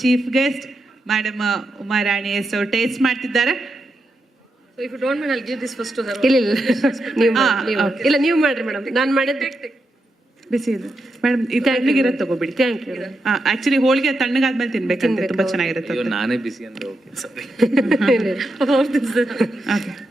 chief guest madam Umarani so taste ಮಾಡ್ತಿದ್ದಾರೆ. So if you don't mind, I'll give this first to her. ಇಲ್ಲ ಇಲ್ಲ. ನೀವು ಮಾಡಿ, ನೀವು ಮಾಡಿ. ಇಲ್ಲ ನೀವು ಮಾಡ್ರಿ ಮೇಡಮ್ ನಾನು ಮಾಡಿದ್ದೆ ಬಿಸಿ ಇದೆ. ಮೇಡಮ್ ಈ ತಣ್ಣಗಿರೋದು ತಗೋಬಿಡಿ. ಥ್ಯಾಂಕ್ ಯು ಆಕ್ಚುಲಿ ಹೋಳಿಗೆ ತಣ್ಣಗಾದ್ಮೇಲೆ ತಿನ್ಬೇಕಂದ್ರೆ ತುಂಬಾ ಚೆನ್ನಾಗಿರುತ್ತೆ. ಅಯ್ಯೋ ನಾನೇ ಬಿಸಿ ಅಂದ್ರೆ ಓಕೆ ಸಾರಿ ಓಕೆ.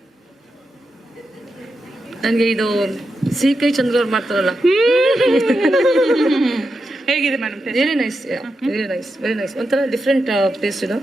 ನನಗೆ ಇದು ಸಿ ಕೈ ಚಂದ್ರ ಅವ್ರು ಮಾಡ್ತಾರಲ್ಲ. ಹೇಗಿದೆ madam very nice very nice very nice ಒಂಥರ ಡಿಫ್ರೆಂಟ್ ಟೇಸ್ಟ್ ಇದು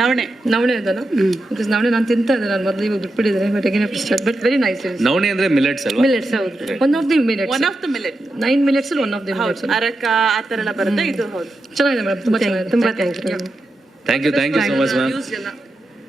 ನವಣೆ ನವಣೆ ಇದಲ್ಲ ಬಿಕಾಸ್ ನವಣೆ ನಾನು ತಿಂತಾ ಇದ್ದೆ ನಾನು ಮೊದಲು ಇವಾಗ ಬಿಟ್ಬಿಟ್ಟಿದ್ದೇನೆ but again start but very nice ನವಣೆ ಅಂದ್ರೆ ಮಿಲೆಟ್ಸ್ ಅಲ್ವಾ ಮಿಲೆಟ್ಸ್ ಹೌದು one of the minutes one of the millet nine minutes one of the millets ಅರಕ ಆ ಥರ ಎಲ್ಲ ಬರುತ್ತೆ ಇದು ಹೌದು ಚೆನ್ನಾಗಿದೆ ಮೇಡಮ್ ತುಂಬಾ ಚೆನ್ನಾಗಿದೆ ತುಂಬಾ thank you thank you thank you so much ma'am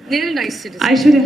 very nice Aishwarya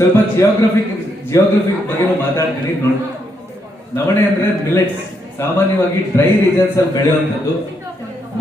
ಸ್ವಲ್ಪ ಜಿಯೋಗ್ರಫಿಕ್ ಜಿಯೋಗ್ರಫಿಕ್ ಬಗ್ಗೆ ಮಾತಾಡ್ತೀನಿ ನೋಡಿ. ನವಣೆ ಅಂದ್ರೆ ಮಿಲೆಟ್ಸ್ ಸಾಮಾನ್ಯವಾಗಿ ಡ್ರೈ ರೀಜನ್ಸ್ ಅಲ್ಲಿ ಬೆಳೆಯುವಂಥದ್ದು.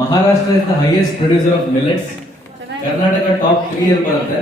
Maharashtra is the highest producer of millets Karnataka top three ಅಲ್ಲಿ ಬರುತ್ತೆ.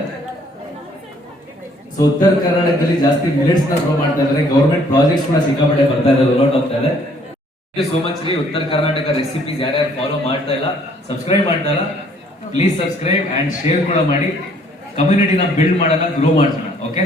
ಸೊ ಉತ್ತರ ಕರ್ನಾಟಕದಲ್ಲಿ ಜಾಸ್ತಿ ಮಿಲೆಟ್ಸ್ನ ಗ್ರೋ ಮಾಡ್ತಾ ಇದ್ದಾರೆ. ಗೌರ್ಮೆಂಟ್ ಪ್ರಾಜೆಕ್ಟ್ಸ್ ಕೂಡ ಸಿಕ್ಕಾಪಟ್ಟೆ ಬರ್ತಾ ಇದೆ ರೋಲ್ ಆಗ್ತಾ ಇದೆ. ಸೋ ಮಚ್ ರೀ. ಉತ್ತರ ಕರ್ನಾಟಕ ರೆಸಿಪೀಸ್ ಯಾರ್ಯಾರು ಫಾಲೋ ಮಾಡ್ತಾ ಇಲ್ಲ ಸಬ್ಸ್ಕ್ರೈಬ್ ಮಾಡ್ತಾ ಇಲ್ಲ ಪ್ಲೀಸ್ ಸಬ್ಸ್ಕ್ರೈಬ್ ಅಂಡ್ ಶೇರ್ ಕೂಡ ಮಾಡಿ. ಕಮ್ಯುನಿಟಿನ ಬಿಲ್ಡ್ ಮಾಡೋಣ ಗ್ರೋ ಮಾಡೋಣ ಓಕೆ